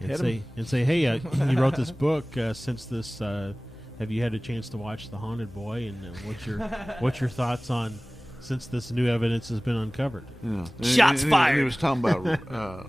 and Hit say him. and say, hey, uh, you wrote this book uh, since this. Uh, have you had a chance to watch The Haunted Boy? And uh, what's your what's your thoughts on since this new evidence has been uncovered? Yeah, And- Shots and he- fired. He was talking about uh,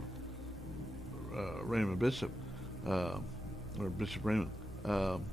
uh, Raymond Bishop, uh, or Bishop Raymond. Um,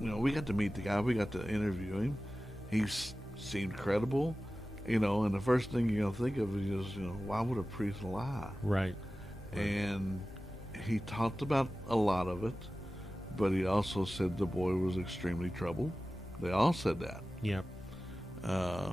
you know, we got to meet the guy. We got to interview him. He s- seemed credible. You know, and the first thing you're gonna think of is, you know, why would a priest lie? Right. And he talked about a lot of it, but he also said the boy was extremely troubled. They all said that. Yeah. Uh,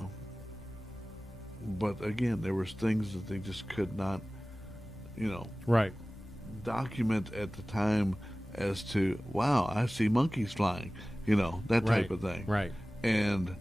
but again, there was things that they just could not, you know, Right. document at the time as to wow, I see monkeys flying, you know, that type Right. of thing. Right. And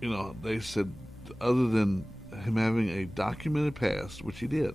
you know, they said other than him having a documented past, which he did,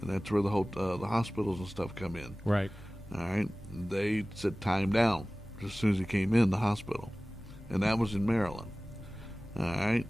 and that's where the whole uh, the hospitals and stuff come in. Right. All right, they said time down as soon as he came in the hospital, and that was in Maryland. All right,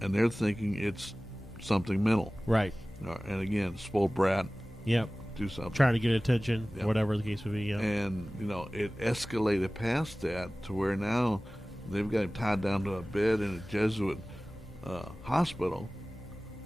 and they're thinking it's something mental. Right. Uh, And again, spoiled brat, Yep. do something. Trying to get attention, Yeah. whatever the case would be. Yeah. And you know, it escalated past that to where now they've got him tied down to a bed in a Jesuit uh, hospital.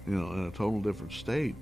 You know, in a total different state,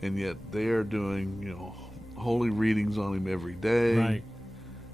and yet they are doing you know holy readings on him every day. right.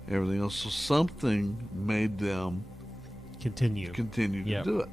everything else. So something made them Continue. continue to Yep. do it.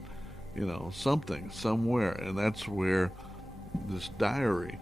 You know, something somewhere, and that's where this diary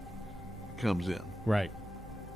comes in. right.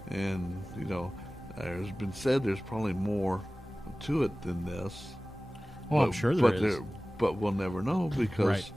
And you know, there's been said there's probably more to it than this. Oh, I'm sure there but is. there- but we'll never know because Right.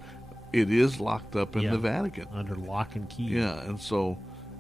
it is locked up in Yeah. the Vatican. Under lock and key. Yeah, and so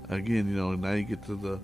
again, you know, now you get to the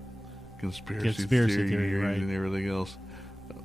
conspiracy, Conspiracy theory, theory, right. and everything else.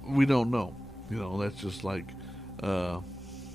We don't know. You know, that's just like, uh,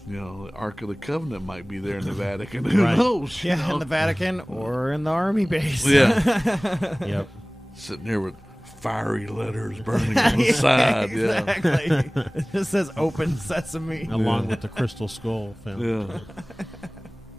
you know, the Ark of the Covenant might be there in the Vatican. Who Right. knows? yeah, know? in the Vatican or in the army base. yeah, Yep. sitting here with fiery letters burning on the side. Yeah, exactly. it just says "Open Sesame." Along with the crystal skull found. yeah.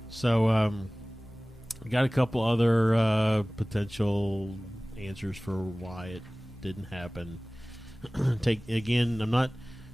So, um, we got a couple other uh, potential answers for why it didn't happen. Take again. I'm not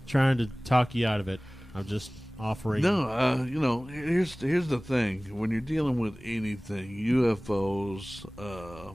trying to talk you out of it. I'm just offering. No, uh, you know, here's here's the thing: when you're dealing with anything, UFOs, uh,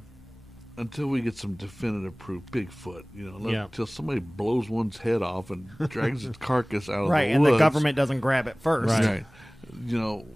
until we get some definitive proof, Bigfoot, you know, Yeah. until somebody blows one's head off and drags its carcass out of the Right, the and the government doesn't grab it first. Right. right? You know,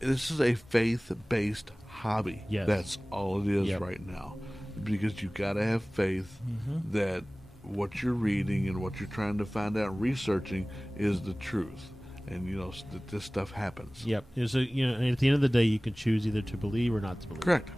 this is a faith-based hobby. Yes. That's all it is Yep. right now. Because you've got to have faith Mm-hmm. that what you're reading and what you're trying to find out, researching, is the truth. And, you know, that this stuff happens. Yep. A you know, and at the end of the day, you can choose either to believe or not to believe. Correct.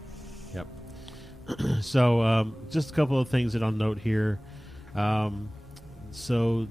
So, um, just a couple of things that I'll note here. Um, so,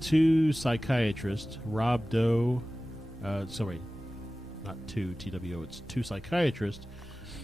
two psychiatrists, Rob Doe, uh, sorry, not two TWO, it's two psychiatrists.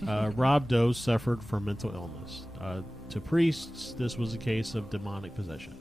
Uh, Rob Doe suffered from mental illness. Uh, to priests, this was a case of demonic possession.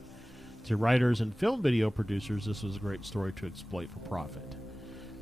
To writers and film video producers, this was a great story to exploit for profit.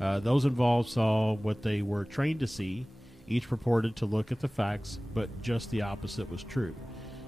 Uh, those involved saw what they were trained to see. Each purported to look at the facts, but just the opposite was true.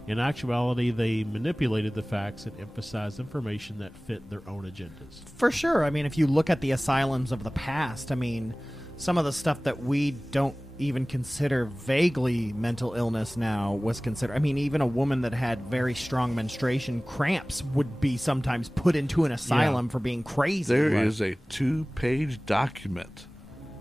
In actuality, they manipulated the facts and emphasized information that fit their own agendas. For sure. I mean, if you look at the asylums of the past, I mean, some of the stuff that we don't even consider vaguely mental illness now was considered. I mean, even a woman that had very strong menstruation cramps would be sometimes put into an asylum for being crazy. There is a two-page document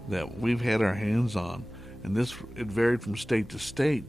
that we've had our hands on, and this it varied from state to state.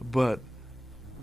But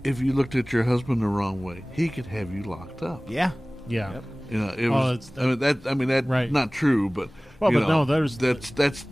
if you looked at your husband the wrong way, he could have you locked up. Yeah. Yeah. Yep. You know, it Oh, was. it's- I mean that. I mean that. Right. Not true, but Well, but know, no, there's- that's that's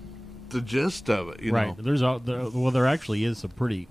the gist of it. You right. know, There's a, there, well, there actually is some pretty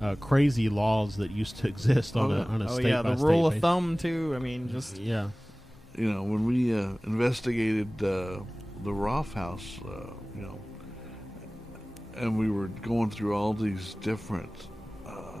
uh, crazy laws that used to exist on Oh, a on a Oh state yeah, by the rule of state thumb too. I mean, just. Yeah. you know when we uh, investigated uh, the Roth House, uh, you know, and we were going through all these different uh,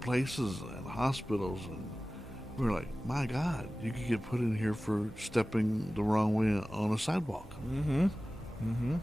places and hospitals, and we were like, "My God, you could get put in here for stepping the wrong way on a sidewalk." Mm-hmm. Mm-hmm.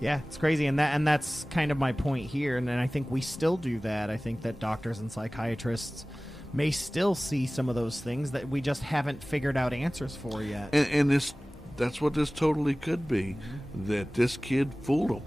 Yeah, it's crazy, and that and that's kind of my point here. And, and I think we still do that. I think that doctors and psychiatrists may still see some of those things that we just haven't figured out answers for yet. And, and this, that's what this totally could be. That this kid fooled him.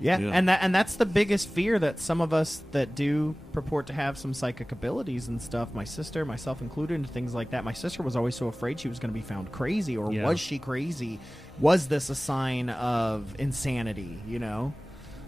Yeah, yeah. and that and that's the biggest fear that some of us that do purport to have some psychic abilities and stuff. My sister, myself included, and things like that. My sister was always so afraid she was going to be found crazy, or Yeah. was she crazy? Was this a sign of insanity? You know,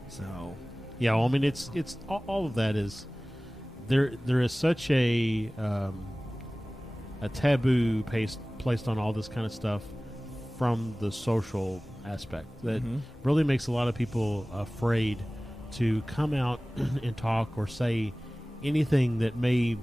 so Yeah, well, I mean, it's it's all, all of that is there. There is such a um, a taboo placed placed on all this kind of stuff from the social aspect that really makes a lot of people afraid to come out and talk or say anything that may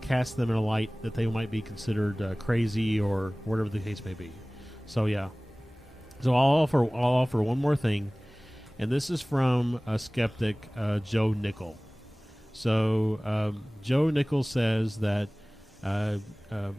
cast them in a light that they might be considered uh, crazy or whatever the case may be. So yeah. So I'll offer I'll offer one more thing and this is from a skeptic, uh, Joe Nickell. So um, Joe Nickell says that uh, uh,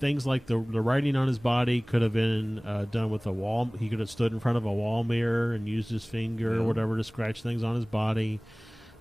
things like the the writing on his body could have been uh, done with a wall. He could have stood in front of a wall mirror and used his finger or whatever to scratch things on his body.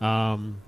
Um,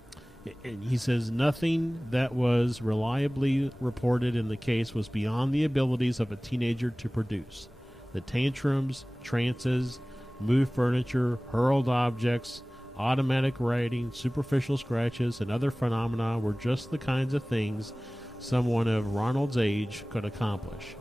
and he says nothing that was reliably reported in the case was beyond the abilities of a teenager to produce. The tantrums, trances, moved furniture, hurled objects, automatic writing, superficial scratches, and other phenomena were just the kinds of things someone of Ronald's age could accomplish,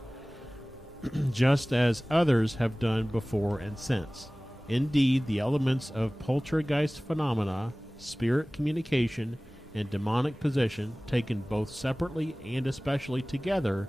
just as others have done before and since. Indeed, the elements of poltergeist phenomena, spirit communication, and demonic possession, taken both separately and especially together,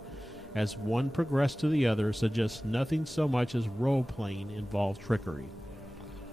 as one progressed to the other, suggests nothing so much as role playing involved trickery.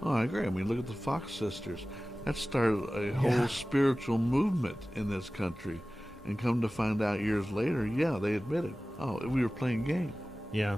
Oh, I agree. I mean, look at the Fox sisters. That started a whole spiritual movement in this country. And come to find out years later, yeah, they admitted, oh, we were playing game. Yeah.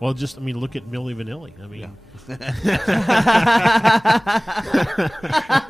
Well, just I mean, look at Milli Vanilli. I mean,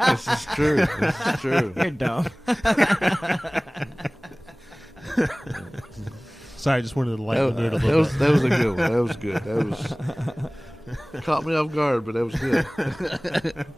this is true. This is true. you're dumb. sorry, I just wanted to That, lighten the mood a that little was bit. that was a good one. That was good. That was caught me off guard, but that was good.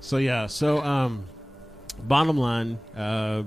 So yeah, so um, bottom line, uh,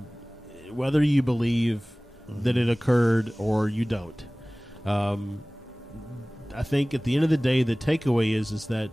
whether you believe that it occurred or you don't, um, I think at the end of the day, the takeaway is is that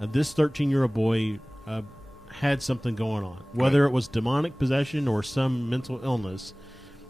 uh, this 13 year old boy uh, had something going on, whether it was demonic possession or some mental illness.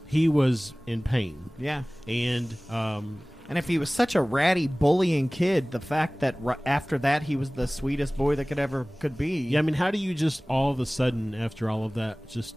He was in pain, Yeah. and um, And if he was such a ratty, bullying kid, the fact that r- after that he was the sweetest boy that could ever could be. Yeah, I mean, how do you just all of a sudden, after all of that, just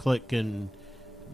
click and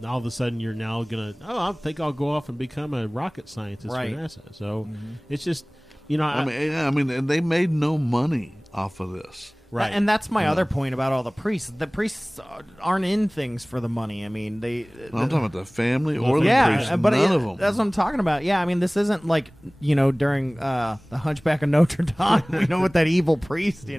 all of a sudden you're now gonna? Oh, I think I'll go off and become a rocket scientist Right. for NASA. So it's just, you know, I, I mean, yeah, I mean, and they made no money off of this. right, And that's my other point about all the priests. The priests aren't in things for the money. I mean, they. I'm talking about the family or the yeah, priests. but None it- of them. that's what I'm talking about. Yeah, I mean, this isn't like you know during uh, the Hunchback of Notre Dame. you know, with that evil priest. You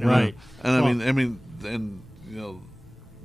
know, Right. And I mean, I mean, and you know,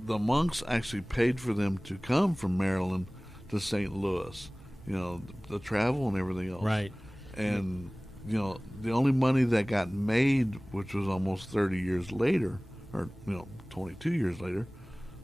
the monks actually paid for them to come from Maryland to St. Louis. You know, the travel and everything else. right, And you know, the only money that got made, which was almost 30 years later, or you know, 22 years later,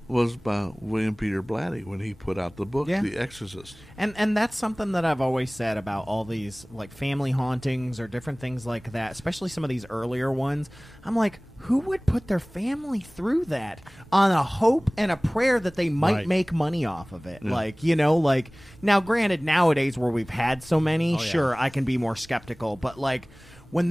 was by William Peter Blatty when he put out the book, Yeah. The Exorcist. And and that's something that I've always said about all these like family hauntings or different things like that, especially some of these earlier ones. I'm like, who would put their family through that on a hope and a prayer that they might Right. make money off of it? Like, you know, like now granted nowadays where we've had so many, Oh, yeah. sure, I can be more skeptical, but like when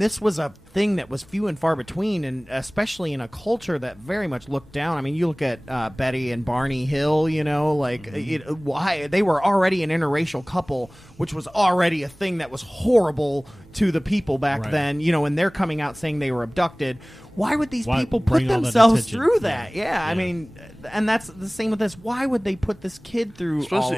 this was a thing that was few and far between, and especially in a culture that very much looked down. I mean, you look at uh, Betty and Barney Hill. You know, like Mm-hmm. it, why they were already an interracial couple, which was already a thing that was horrible to the people back Right. then. You know, and they're coming out saying they were abducted. Why would these Why people put all that themselves attention? through Yeah. that? Yeah, I mean, and that's the same with this. Why would they put this kid through all Especially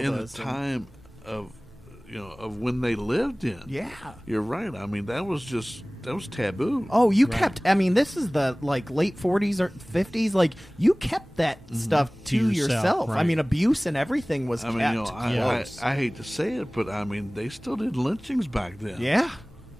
of in the this? And- time of you know of when they lived in. Yeah. You're right. I mean, that was just that was taboo. Oh, you Right. kept. I mean, this is the like late forties or fifties. Like you kept that mm-hmm. stuff to, To yourself. yourself, I mean, abuse and everything was I kept mean, you know, I, I. I hate to say it, but I mean, they still did lynchings back then. yeah, I mean,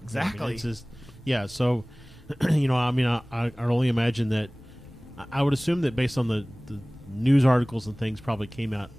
exactly. just, yeah, so you know, I mean, I, I I only imagine that. I- I would assume that based on the, the news articles and things, probably came out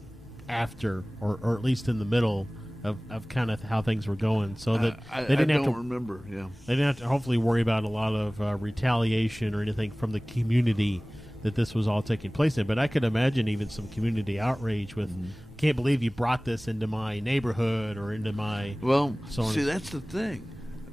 after, or, or at least in the middle of, of kind of how things were going, so that I, they didn't I have to remember. Yeah. they didn't have to hopefully worry about a lot of uh, retaliation or anything from the community that this was all taking place in. But I could imagine even some community outrage with, Mm-hmm. can't believe you brought this into my neighborhood or into my. Well, So see, that's the thing.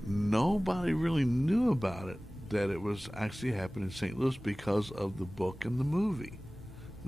Nobody really knew about it that it was actually happening in St. Louis because of the book and the movie.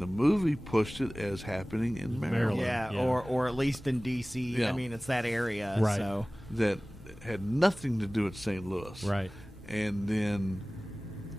The movie pushed it as happening in Maryland. Maryland. yeah, yeah. or or at least in D.C. I mean, it's that area. Right. So That had nothing to do with St. Louis. Right. And then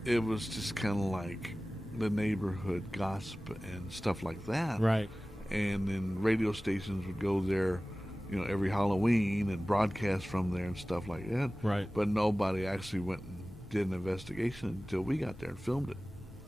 it was just kind of like the neighborhood gossip and stuff like that. Right. and then radio stations would go there, you know, every Halloween and broadcast from there and stuff like that. Right. But nobody actually went and did an investigation until we got there and filmed it.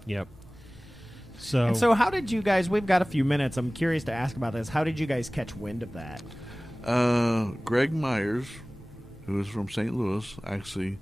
Yep. So, and so, how did you guys? We've got a few minutes. I'm curious to ask about this. How did you guys catch wind of that? Uh, Greg Myers, who is from St. Louis, actually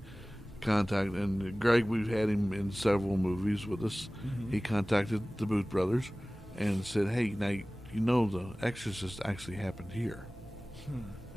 contacted, and Greg, we've had him in several movies with us. He contacted the Booth Brothers and said, "Hey, now you know the Exorcist actually happened here."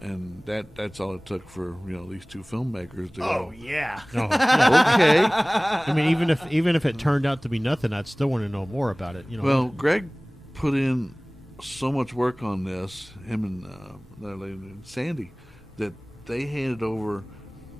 And that that's all it took for you know these two filmmakers to Oh go. yeah, no, yeah. Okay. I mean, even if even if it turned out to be nothing, I'd still want to know more about it. You know. Well, Greg put in so much work on this, him and uh, that lady named Sandy, that they handed over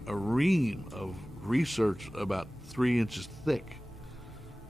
a ream of research about three inches thick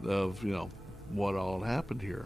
of you know what all happened here,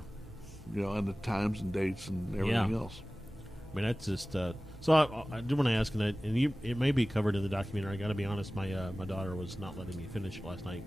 you know, and the times and dates and everything Yeah. else. I mean, that's just. Uh, so I, I do want to ask, and, and you, it may be covered in the documentary. I got to be honest, my uh, my daughter was not letting me finish it last night.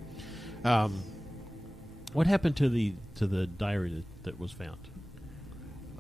Um, what happened to the to the diary that, that was found?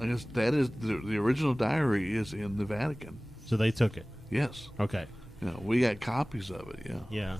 I guess that is the, the original diary is in the Vatican. So they took it. Yes, Okay. you know, we got copies of it. Yeah,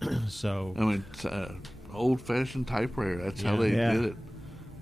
Yeah. so I mean, it's, uh, old-fashioned typewriter. That's how they Yeah. did it.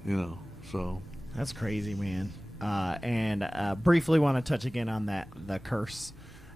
You know, so that's crazy, man. Uh, and uh, briefly want to touch again on that the curse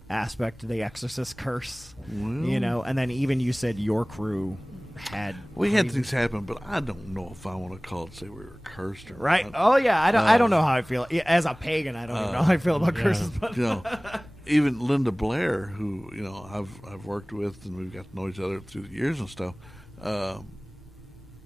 aspect, the Exorcist curse. Well- you know, and then even you said your crew had we had things happen, but I don't know if I want to call it say we were cursed or Right. not. Oh yeah. I don't. I don't Uh, know how I feel as a pagan. I don't even know how I feel about yeah. curses. But You know, even Linda Blair, who you know I've I've worked with and we've got to know each other through the years and stuff. Um,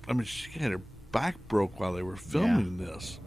I mean, she had her back broke while they were filming this.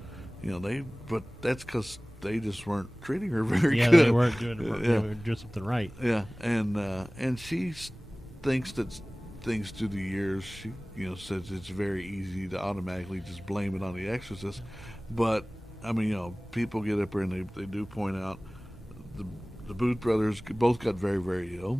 You know, they but that's because they just weren't treating her very yeah, good. they weren't doing, they weren't doing something right. Yeah, and uh, and she thinks that things through the years, she you know says it's very easy to automatically just blame it on the Exorcist, but I mean you know people get up there and they they do point out the the Booth brothers both got very very ill.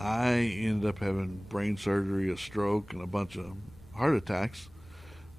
I ended up having brain surgery, a stroke, and a bunch of heart attacks,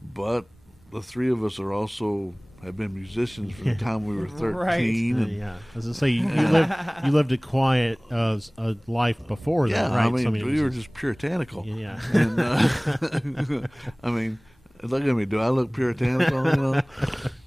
but the three of us are also have been musicians from the time we were Right. thirteen. Uh, and- yeah, as I say, you, you lived you lived a quiet uh, s- uh, life before Yeah, that, right? I mean, So, it we were just puritanical. yeah. And, uh, I mean, look at me. Do I look puritanical? You know,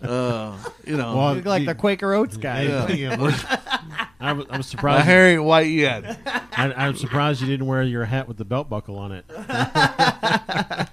uh, you know. Well, You look like you- the Quaker Oats guy. Yeah. Yeah, we're- I was, I was my surprised. hair ain't white yet. I, I'm surprised you didn't wear your hat with the belt buckle on it.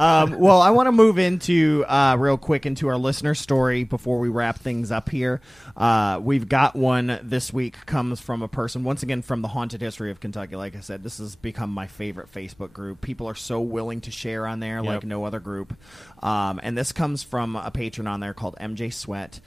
Um, well, I want to move into uh, real quick into our listener story before we wrap things up here. Uh, we've got one this week comes from a person once again from the haunted history of Kentucky. Like I said, this has become my favorite Facebook group. People are so willing to share on there like no other group. Um, and this comes from a patron on there called MJ Sweat.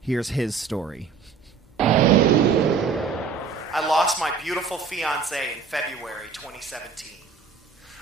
Here's his story. I lost my beautiful fiance in February 2017.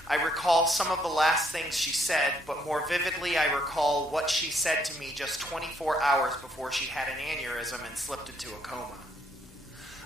I recall some of the last things she said, but more vividly, I recall what she said to me just 24 hours before she had an aneurysm and slipped into a coma.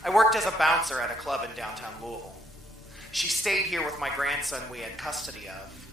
I worked as a bouncer at a club in downtown Louisville. She stayed here with my grandson we had custody of.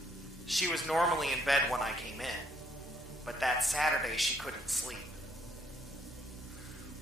She was normally in bed when I came in, but that Saturday she couldn't sleep.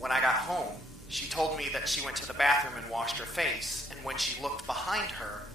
When I got home, she told me that she went to the bathroom and washed her face, and when she looked behind her,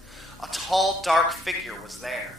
a tall, dark figure was there.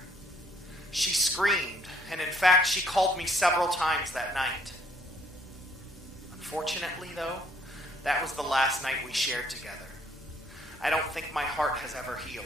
She screamed, and in fact, she called me several times that night. Unfortunately, though, that was the last night we shared together. I don't think my heart has ever healed.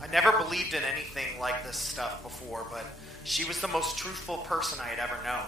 I never believed in anything like this stuff before, but she was the most truthful person I had ever known.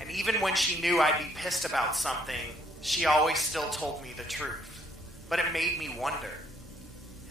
And even when she knew I'd be pissed about something, she always still told me the truth. But it made me wonder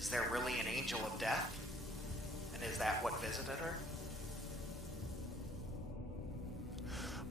is there really an angel of death? And is that what visited her?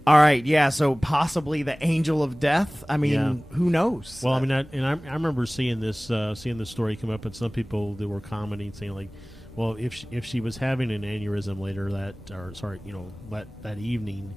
All right, yeah, so possibly the angel of death. I mean, Yeah. who knows? Well, I mean, I, and I, I remember seeing this uh, seeing this story come up, and some people that were commenting saying like, "Well, if she, if she was having an aneurysm later that, or sorry, you know, that that evening,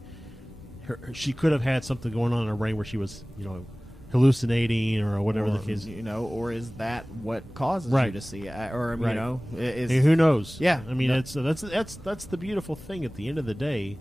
her, she could have had something going on in her brain where she was, you know, hallucinating or whatever the or, case. you know, or is that what causes Right. you to see it? Or you know, is Hey, who knows? Yeah. I mean, No. it's that's that's that's the beautiful thing. At the end of the day,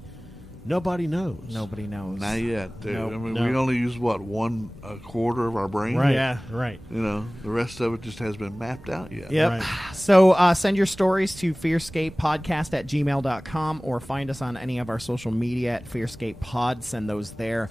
nobody knows. nobody knows. Not yet. dude. Nope. I mean, No. we only use what one a quarter of our brain. Right. Yeah. Right. You know, the rest of it just has been mapped out yet. Yep. Right. So uh, send your stories to fearscapepodcast at gmail.com or find us on any of our social media at Fearscape Pod. Send those there.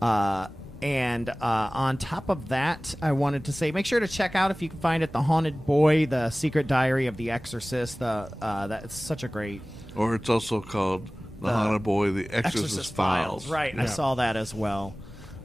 Uh, and uh, on top of that, I wanted to say make sure to check out if you can find it The Haunted Boy, The Secret Diary of the Exorcist. The, uh, that's such a great Or it's also called the Uh, Haunted Boy, the Exorcist, Files. Right, I saw that as well.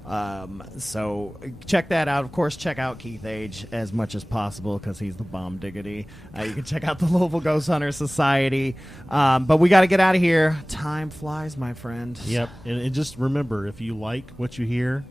Um, so check that out. Of course, check out Keith Age as much as possible because he's the bomb diggity. Uh, you can check out the Louisville Ghost Hunter Society. Um, but we got to get out of here. Time flies, my friend. Yep. And, and just remember, if you like what you hear,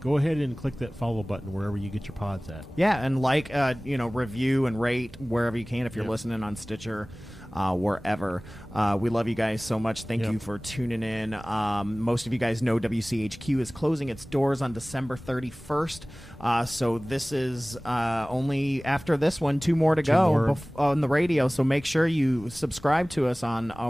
go ahead and click that follow button wherever you get your pods at. Yeah, and like, uh, you know, review and rate wherever you can if you're Yep. listening on Stitcher, uh, wherever. Uh, we love you guys so much. Thank Yep. you for tuning in. Um, most of you guys know WCHQ is closing its doors on December 31st. Uh, so this is uh, only after this one, two more to Two go more. bef- on the radio. So make sure you subscribe to us on uh,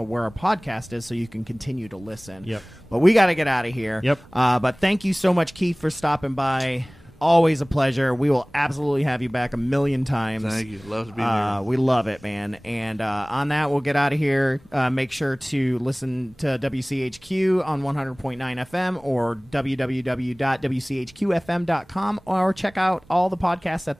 where our podcast is so you can continue to listen. Yep. But we got to get out of here. Yep. Uh, but thank you so much, Keith, for stopping by. Always a pleasure. We will absolutely have you back a million times. Thank you. Love to be Uh, here. we love it, man. And uh, on that, we'll get out of here. Uh, make sure to listen to WCHQ on 100.9 FM or www.wchqfm.com or check out all the podcasts at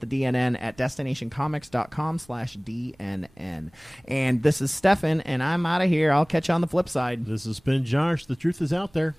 the DNN at destinationcomics.com slash DNN. And this is Stefan, and I'm out of here. I'll catch you on the flip side. This has been Josh. The truth is out there.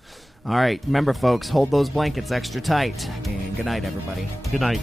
All right. Remember, folks, hold those blankets extra tight. And good night, everybody. Good night.